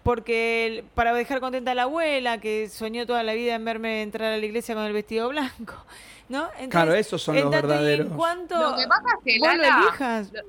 porque el- para dejar contenta a la abuela que soñó toda la vida en verme entrar a la iglesia con el vestido blanco, ¿no? Entonces, Claro, esos son en los tanto y verdaderos. en cuanto Lo que pasa es que, vos lo Lala, elijas, Lo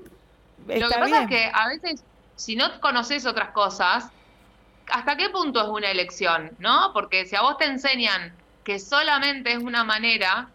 que está pasa bien. es que a veces, si no conoces otras cosas, ¿hasta qué punto es una elección? ¿No? Porque si a vos te enseñan que solamente es una manera,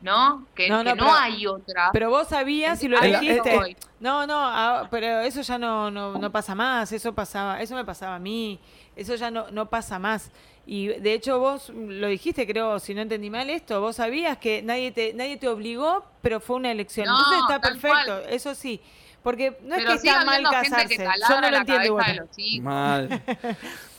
¿no? Que No, que no, no, pero- hay otra. Pero vos sabías y lo A elegiste. voy. No, no, ah, pero eso ya no, no, no pasa más, eso pasaba, eso me pasaba a mí, eso ya no, no pasa más. Y de hecho vos lo dijiste, creo, si no entendí mal esto, vos sabías que nadie te, nadie te obligó, pero fue una elección. No, Entonces está perfecto, eso sí. Porque no es que está mal casarse. que Yo no lo la entiendo igual. de los chicos. Mal.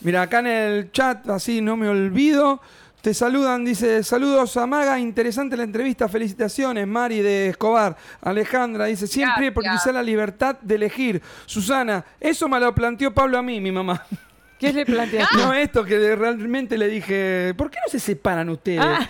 Mira, acá en el chat, así no me olvido. Te saludan, dice, saludos a Maga, interesante la entrevista, felicitaciones, Mari de Escobar. Alejandra dice, siempre Gracias. priorizar la libertad de elegir. Susana, eso me lo planteó Pablo a mí, mi mamá. ¿Qué le planteaste? No, esto que realmente le dije, ¿por qué no se separan ustedes? Ah.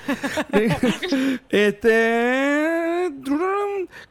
este.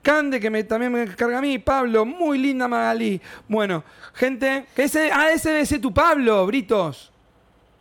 Cande, que me, también me carga a mí. Pablo, muy linda Magalí. Bueno, gente, que ese, ah, ese debe ser tu Pablo, Britos.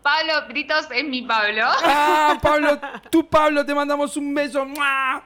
Pablo Britos es mi Pablo. Ah, Pablo, tú Pablo, te mandamos un beso. ¡Mua!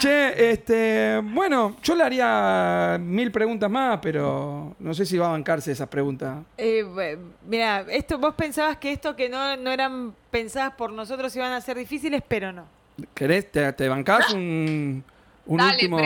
Che, este, bueno, yo le haría mil preguntas más, pero no sé si va a bancarse esas preguntas. Eh, mira, esto, vos pensabas que esto que no, no eran pensadas por nosotros iban a ser difíciles, pero no. ¿Querés? ¿Te, te bancás un, un Dale, último?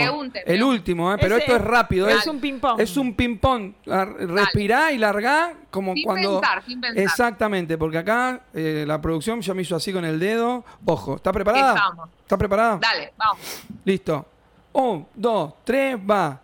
el último, ¿eh? pero Ese esto es rápido. es Es, un ping-pong. Es un ping-pong. Respirá y largá como Sin cuando... pensar, sin pensar. Exactamente, porque acá eh, la producción ya me hizo así con el dedo. Ojo, ¿está preparada? Estamos. ¿Está preparada? Dale, vamos. Listo. Un, dos, tres, va.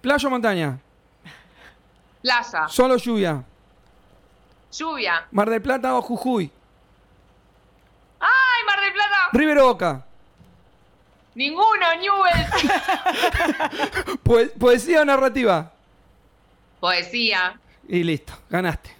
Playa o montaña. Playa, Solo lluvia. lluvia. Mar del Plata o Jujuy. ¡Ay, Mar del Plata! River o Boca. Ninguno, Newell. Poe- poesía o narrativa. Poesía. Y listo, ganaste.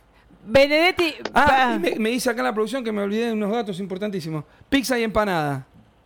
Benedetti. Ah, me, me dice acá en la producción que me olvidé de unos datos importantísimos. Pizza y empanada.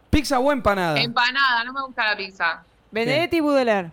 ¿Pizza o empanada? Empanada, no me gusta la pizza. Benedetti y Baudelaire.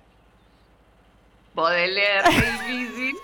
Baudelaire, qué difícil.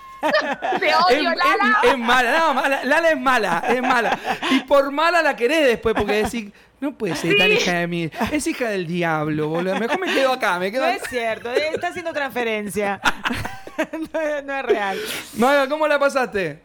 Te odio, es- Lala. es mala, no, mala, Lala es mala, es mala. Y por mala la querés después, porque decís, no puede ser tan hija de mí. Es hija del diablo, boludo. Mejor me quedo acá, me quedo No acá. es cierto, eh, está haciendo transferencia. no, es, no es real. Maga, ¿cómo la pasaste?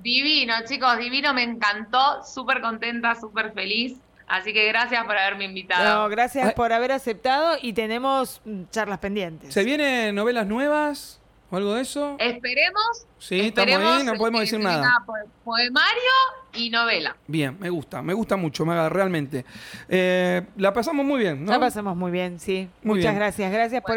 Divino, chicos, divino, me encantó. Súper contenta, súper feliz. Así que gracias por haberme invitado. No, gracias Ay. por haber aceptado y tenemos mm, charlas pendientes. ¿Se vienen novelas nuevas o algo de eso? Esperemos. Sí, estamos esperemos ahí, no podemos decir nada. po- Poemario y novela. Bien, me gusta, me gusta mucho, Maga, realmente. Eh, la pasamos muy bien, ¿no? La pasamos muy bien, sí. Muy Muchas bien. gracias, gracias por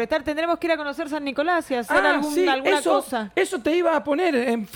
estar. Tendremos que ir a conocer San Nicolás y hacer Ah, algún- sí, alguna eso, cosa. Eso te iba a poner en,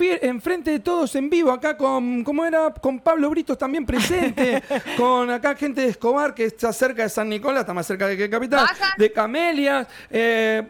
frente de todos en vivo, acá con, ¿cómo era? Con Pablo Britos también presente, con acá gente de Escobar que está cerca de San Nicolás, está más cerca de que Capital, de Camelias. eh,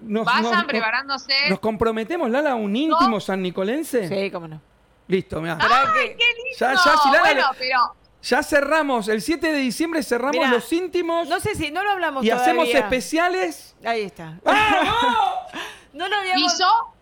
nos, Vayan nos- nos- preparándose. nos comprometemos, Lala, a un íntimo sannicolense. Sí, cómo no. Listo, mirá. Esperá que- Ya, No, ya, si Lala bueno, pero ya cerramos. El 7 de diciembre cerramos Mirá, los íntimos No sé si no lo hablamos y hacemos todavía. especiales. Ahí está. ¡Ah! No lo ¿Y habíamos. yo?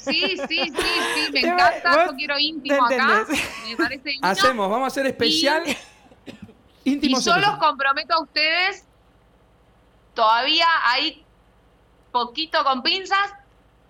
Sí, sí, sí, sí, me Te va- encanta. vos Yo quiero íntimo te acá. entendés. Me parece divino. Hacemos, vamos a hacer especial. Y Íntimos yo los comprometo a ustedes. Todavía hay poquito con pinzas,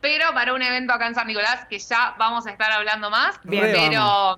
pero para un evento acá en San Nicolás, que ya vamos a estar hablando más. Bien. pero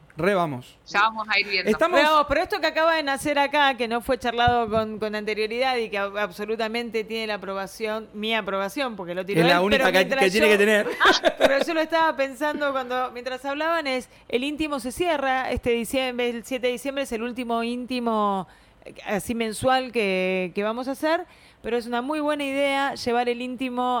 Re vamos. ya vamos a ir viendo. Estamos. Pero, pero esto que acaba de nacer acá, que no fue charlado con, con anterioridad y que a- absolutamente tiene la aprobación, mi aprobación, porque lo tiró Es la él, única que, que tiene yo- que tener. Pero yo lo estaba pensando cuando mientras hablaban es el íntimo se cierra este diciembre, el 7 de diciembre es el último íntimo eh, así mensual que, que vamos a hacer, pero es una muy buena idea llevar el íntimo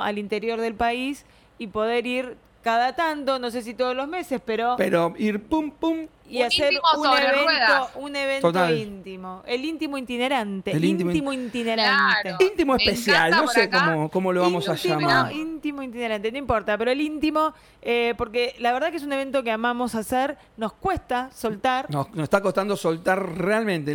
al interior del país y poder ir cada tanto, no sé si todos los meses, pero Pero ir pum, pum. Y Un hacer íntimo un evento, ruedas. un evento Total. íntimo, el íntimo itinerante, El íntimo íntimo, in- itinerante. Claro. Íntimo especial. No sé cómo, cómo lo vamos a íntimo, llamar. Íntimo itinerante, no importa, pero el íntimo, eh, porque la verdad que es un evento que amamos hacer, nos cuesta soltar. Nos, nos está costando soltar realmente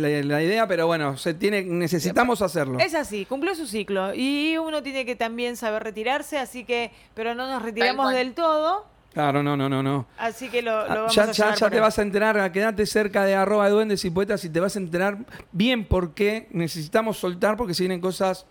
la, la idea, pero bueno, se tiene, necesitamos hacerlo. Es así, cumplió su ciclo y uno tiene que también saber retirarse, así que, pero no nos retiramos del todo, Claro, no, no, no, no. así que lo, lo Ah, vamos ya a ya, ya por te ahí. vas a enterar, quedate cerca de arroba de duendes y poetas y te vas a enterar bien por qué necesitamos soltar porque se vienen cosas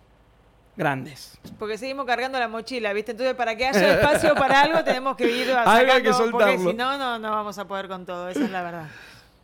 grandes. Porque seguimos cargando la mochila, ¿viste? Entonces, para que haya espacio para algo, tenemos que ir Algo hay que porque soltarlo. si no, no, no vamos a poder con todo, esa es la verdad.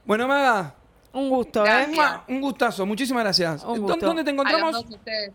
Bueno, Maga, Un gusto, Gracias. ¿eh? un gustazo, muchísimas gracias. Un ¿Dó- gusto. ¿Dónde te A encontramos? los dos ustedes.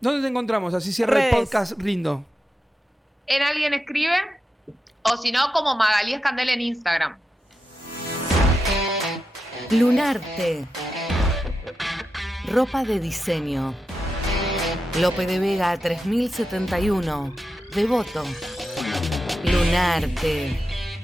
¿Dónde te encontramos? Así cierra el podcast lindo. En alguien escribe, o si no, como Magalí Escandel en Instagram. Lunarte. Ropa de diseño. Lope de Vega 3071. Devoto. Lunarte.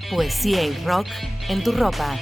Poesía y rock en tu ropa.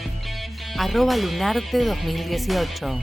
Arroba Lunarte 2018.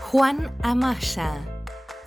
Juan Amaya.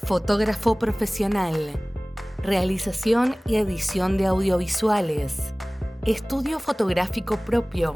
Fotógrafo profesional. Realización y edición de audiovisuales. Estudio fotográfico propio.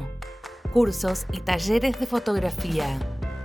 Cursos y talleres de fotografía.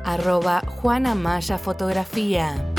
Arroba Juana Maya Fotografía.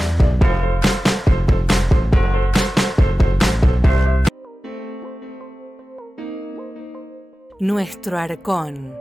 Nuestro Arcón.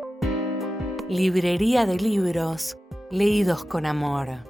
Librería de libros leídos con amor.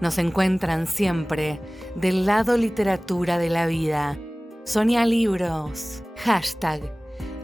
Nos encuentran siempre del lado literatura de la vida. Sonia Libros. Hashtag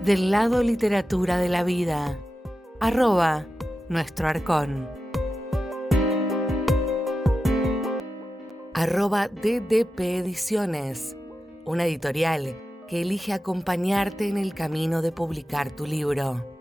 del lado literatura de la vida. Arroba nuestro arcón. Arroba DDP Ediciones. Una editorial que elige acompañarte en el camino de publicar tu libro.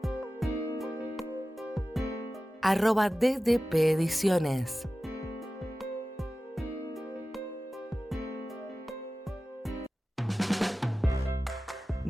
Arroba DDP Ediciones.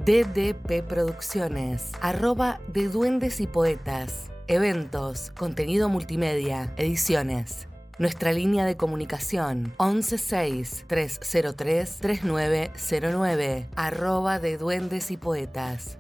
DDP Producciones, arroba de Duendes y Poetas, eventos, contenido multimedia, ediciones. Nuestra línea de comunicación 116-303-3909, arroba de Duendes y Poetas.